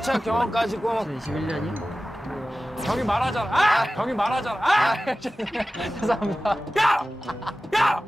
2차 경험까지 꼭 21년이요? 형이 말하잖아. 아! 형이 말하잖아. 아! 죄송합니다. 야! 야!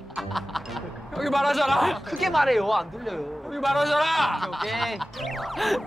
형이 말하잖아. 크게 말해요. 안 들려요. 형이 말하잖아. 오케이.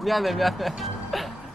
미안해 미안해.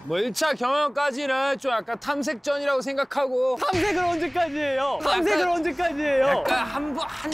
뭐 1차 경험까지는 좀 약간 탐색전이라고 생각하고 탐색을 언제까지 해요? 탐색을 약간- 언제까지 해요? 약간 한 번 한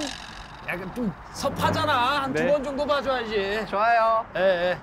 약간 좀 섭하잖아. 한 두 네. 번 정도 봐줘야지. 좋아요. 예, 예.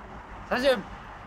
사실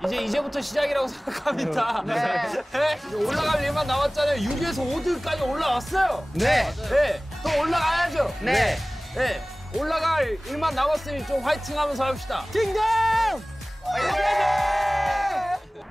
이제 이제부터 시작이라고 생각합니다. 네. 예? 이제 올라갈 일만 남았잖아요. 6에서 5등까지 올라왔어요. 네. 예. 또 올라가야죠. 네. 예. 올라갈 일만 남았으니 좀 화이팅하면서 합시다. 킹덤!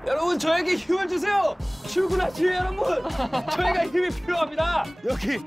여러분 저에게 힘을 주세요. 출근하시는 여러분. 저희가 힘이 필요합니다. 여기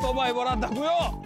서바이벌 한다고요?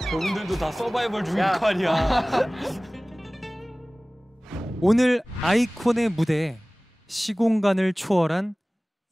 저분들도 다 서바이벌 중일 거 아니야. 오늘 아이콘의 무대에 시공간을 초월한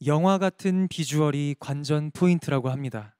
영화 같은 비주얼이 관전 포인트라고 합니다.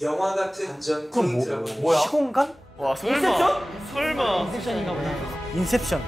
영화 같은 관전 포인트라고 뭐야? 시공간? 와 인셉션? 설마. 인셉션인가 보다. 인셉션.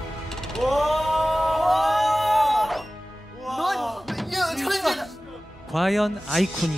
과연 아이콘이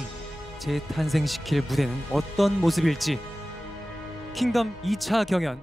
재탄생시킬 무대는 어떤 모습일지 킹덤 2차 경연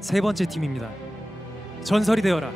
세 번째 팀입니다. 전설이 되어라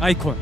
아이콘.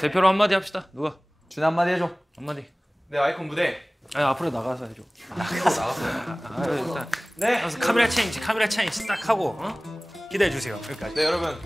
대표로 한마디 합시다. 누가? 준 한마디 해줘. 한마디. 네 아이콘 무대. 아니 앞으로 나가서 해줘. 나가서 아, 일단 네. 나가서 카메라 change, 카메라 change 딱 하고 어? 기대해 주세요. 여기까지. 네 여러분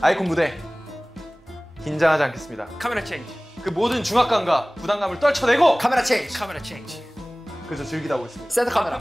아이콘 무대 긴장하지 않겠습니다. 카메라 change. 그 모든 중압감과 부담감을 떨쳐내고 카메라 change. 카메라 change. 그래서 즐기다 오겠습니다. 셋 카메라.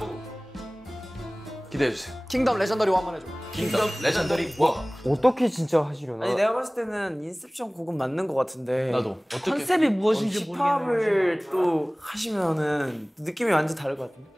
기대해 주세요. 킹덤 Legendary War 한번 해줘. 킹덤 Legendary War. 어떻게 진짜 하시려나? 아니 내가 봤을 때는 인셉션 곡은 맞는 것 같은데 나도. 어떻게- 컨셉이 무엇인지 힙합을 또 하시면은 느낌이 완전 다를 것 같은데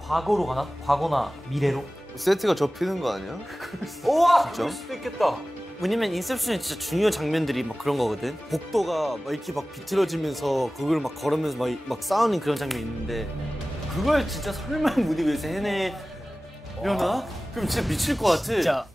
과거로 가나? 과거나 미래로? 세트가 접히는 거 아니야? 우와! 진짜? 수도 있겠다 왜냐면 인셉션이 진짜 중요 장면들이 막 그런 거거든. 복도가 막 이렇게 막 비틀어지면서 그걸 막 걸으면서 막, 막 싸우는 그런 장면이 있는데 그걸 진짜 설마 무대 위에서 해 내려나? 그럼 진짜 미칠 것 같아. 진짜.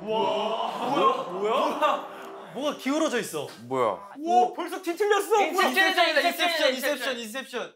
뭐야? 뭐야? 뭐가 기울어져 있어. 뭐야? 오 벌써 뒤틀렸어. 인셉션이다, 인셉션, 인셉션, 인셉션, 인셉션.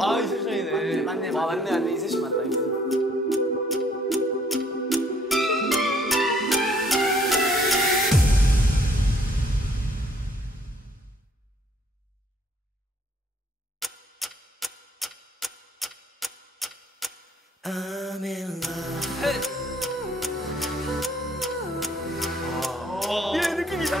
아 인셉션이네 అవన్నీ అన్నీ చేసి మళ్ళీ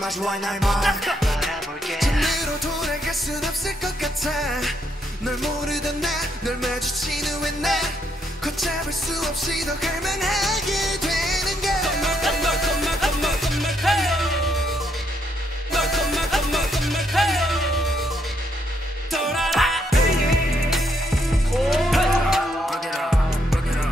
널 다시 마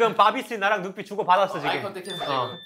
지금 바비스 나랑 눈빛 주고 받았어 지금. eye contact 했어, 어.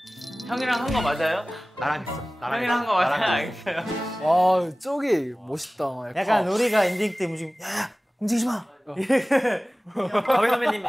형이랑 한 거 맞아요? 나랑 했어. 나랑 형이랑 했어. 한거 맞아요? 나랑 알겠어요. 와 저기 멋있다. 약간 우리가 엔딩 때 무슨 야야 움직이지 마. 바비 선배님이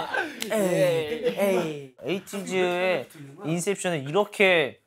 에이, 에이. 에이티즈의 인셉션을 이렇게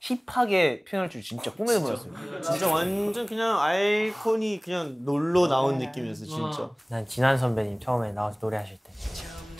힙하게 표현할 줄 진짜 꿈에도 몰랐어요. 진짜 완전 그냥 아이콘이 그냥 놀러 나온 느낌이었어 진짜. 난 진환 선배님 처음에 나와서 노래하실 때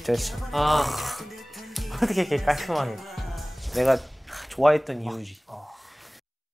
됐어. 아 어떻게 이렇게 깔끔하게 내가 좋아했던 이유지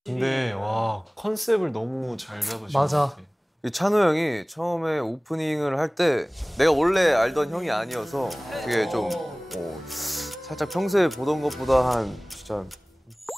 근데 와 컨셉을 너무 잘 잡으신 맞아. 것 같아. 이 찬호 형이 처음에 오프닝을 할 때 내가 원래 알던 형이 아니어서 되게 좀 어, 살짝 평소에 보던 것보다 한 진짜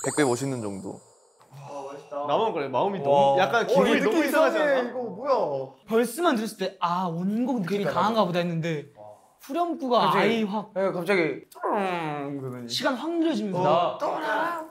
100배 멋있는 정도. 나만 그래 마음이 와. 너무 약간 어, 기분이 이거 너무 이상하지 않아? 이거 뭐야? 벌스만 들었을 때 아 원곡 느낌이 강한가 보다 했는데 후렴구가 갑자기- 아예 확 네, 갑자기 음, 시간 확 느려지면서 나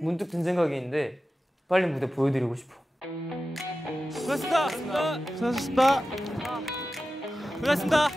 문득 든 생각이 있는데 빨리 무대 보여드리고 싶어. 고맙습니다. 수고하셨습니다. 고맙습니다.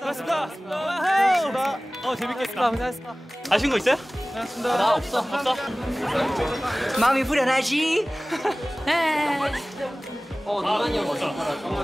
고맙습니다. 고맙습니다. 어 재밌겠습니다. 고생하셨습니다. 아쉬운 거 있어요? 고맙습니다. 나 없어 없어. 마음이 후련하지? 어, 누가니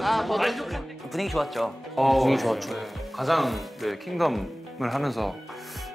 아, 뭐 분위기 좋았죠. 어, 분위기 좋았죠. 네. 가장 네, 킹덤을 하면서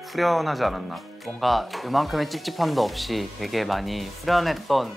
후련하지 않았나. 뭔가 요만큼의 찝찝함도 없이 되게 많이 후련했던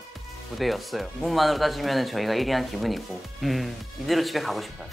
무대였어요. 기분만으로 따지면 저희가 1위 한 기분이고 음. 이대로 집에 가고 싶어요.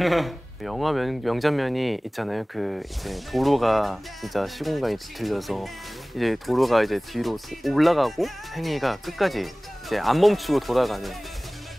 영화 명, 명장면이 있잖아요. 그 이제 도로가 진짜 시공간이 뒤틀려서 이제 도로가 이제 뒤로 올라가고 팽이가 끝까지 이제 안 멈추고 돌아가는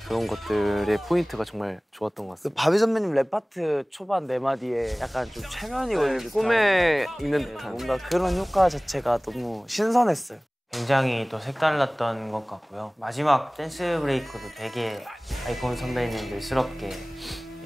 그런 것들의 포인트가 정말 좋았던 것 같습니다. 바비 선배님 랩 파트 초반 네 마디에 약간 좀 최면이 걸린 듯한 꿈에 있는 듯한 뭔가 그런 효과 자체가 너무 신선했어요. 굉장히 또 색달랐던 것 같고요 마지막 dance break도 되게 아이콘 선배님들스럽게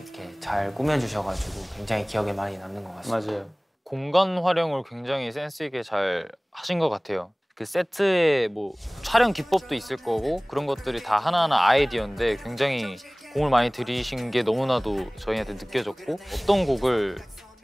이렇게 잘 꾸며주셔가지고 굉장히 기억에 많이 남는 것 같습니다 맞아요. 공간 활용을 굉장히 센스 있게 잘 하신 것 같아요. 그 세트에 뭐 촬영 기법도 있을 거고 그런 것들이 다 하나하나 아이디어인데 굉장히 공을 많이 들이신 게 너무나도 저희한테 느껴졌고 어떤 곡을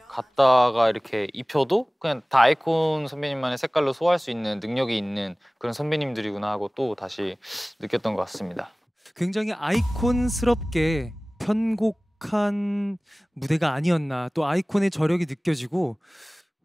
갖다가 이렇게 입혀도 그냥 다 아이콘 선배님만의 색깔로 소화할 수 있는 능력이 있는 그런 선배님들이구나 하고 또 다시 느꼈던 것 같습니다. 굉장히 아이콘스럽게 편곡한 무대가 아니었나 또 아이콘의 저력이 느껴지고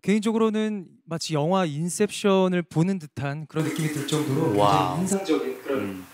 개인적으로는 마치 영화 인셉션을 보는 듯한 그런 느낌이 들 정도로 wow. 굉장히 인상적인 그런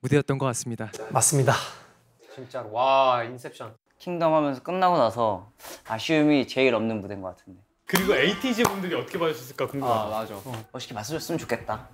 무대였던 것 같습니다. 맞습니다 진짜로 와 인셉션. 킹덤 하면서 끝나고 나서 아쉬움이 제일 없는 무대인 것 같은데. 그리고 에이티즈 분들이 어떻게 봐주셨을까 궁금하다. 아, 맞아. 멋있게 봤어줬으면 좋겠다.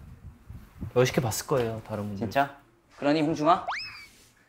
멋있게 봤을 거예요 다른 분들 진짜? 그러니 홍중아?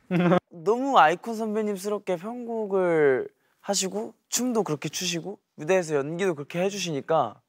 너무 아이콘 선배님스럽게 편곡을 하시고 춤도 그렇게 추시고 무대에서 연기도 그렇게 해주시니까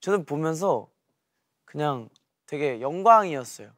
저는 보면서 그냥 되게 영광이었어요.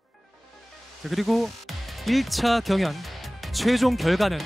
자, 그리고 1차 경연 최종 결과는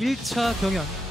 일차 경연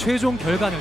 최종 결과는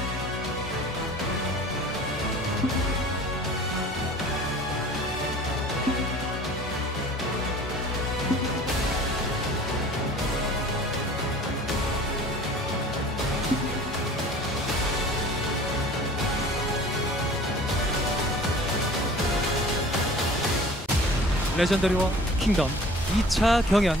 Legendary War 킹덤 2차 경연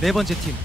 네 번째 팀 핵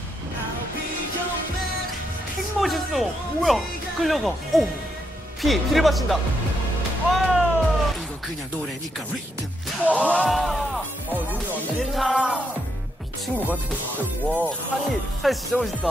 멋있어. 뭐야? 끌려가. 오. 피 피를 바친다. 이거 그냥 노래니까 리듬 와. 어 좋다. 미친 것 같아 진짜. 와 산이 산이 진짜 멋있다.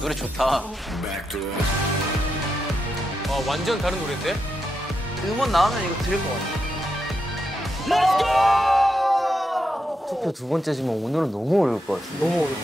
노래 좋다. 와 완전 다른 노래인데? 음원 나오면 이거 들을 것 같아. 투표 두 번째지만 오늘은 너무 어려울 것 같아. 너무 어렵죠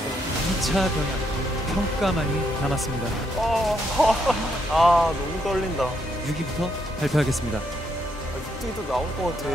2차 경연 평가만이 남았습니다 아 너무 떨린다. 6위부터 발표하겠습니다 아, 6등이 또 나올 것 같아.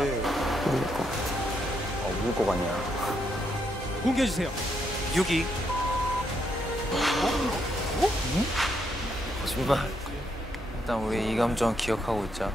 어, 울것 같냐? 공개해주세요 6위. 거짓말. 일단 우리 이 감정 기억하고 있자.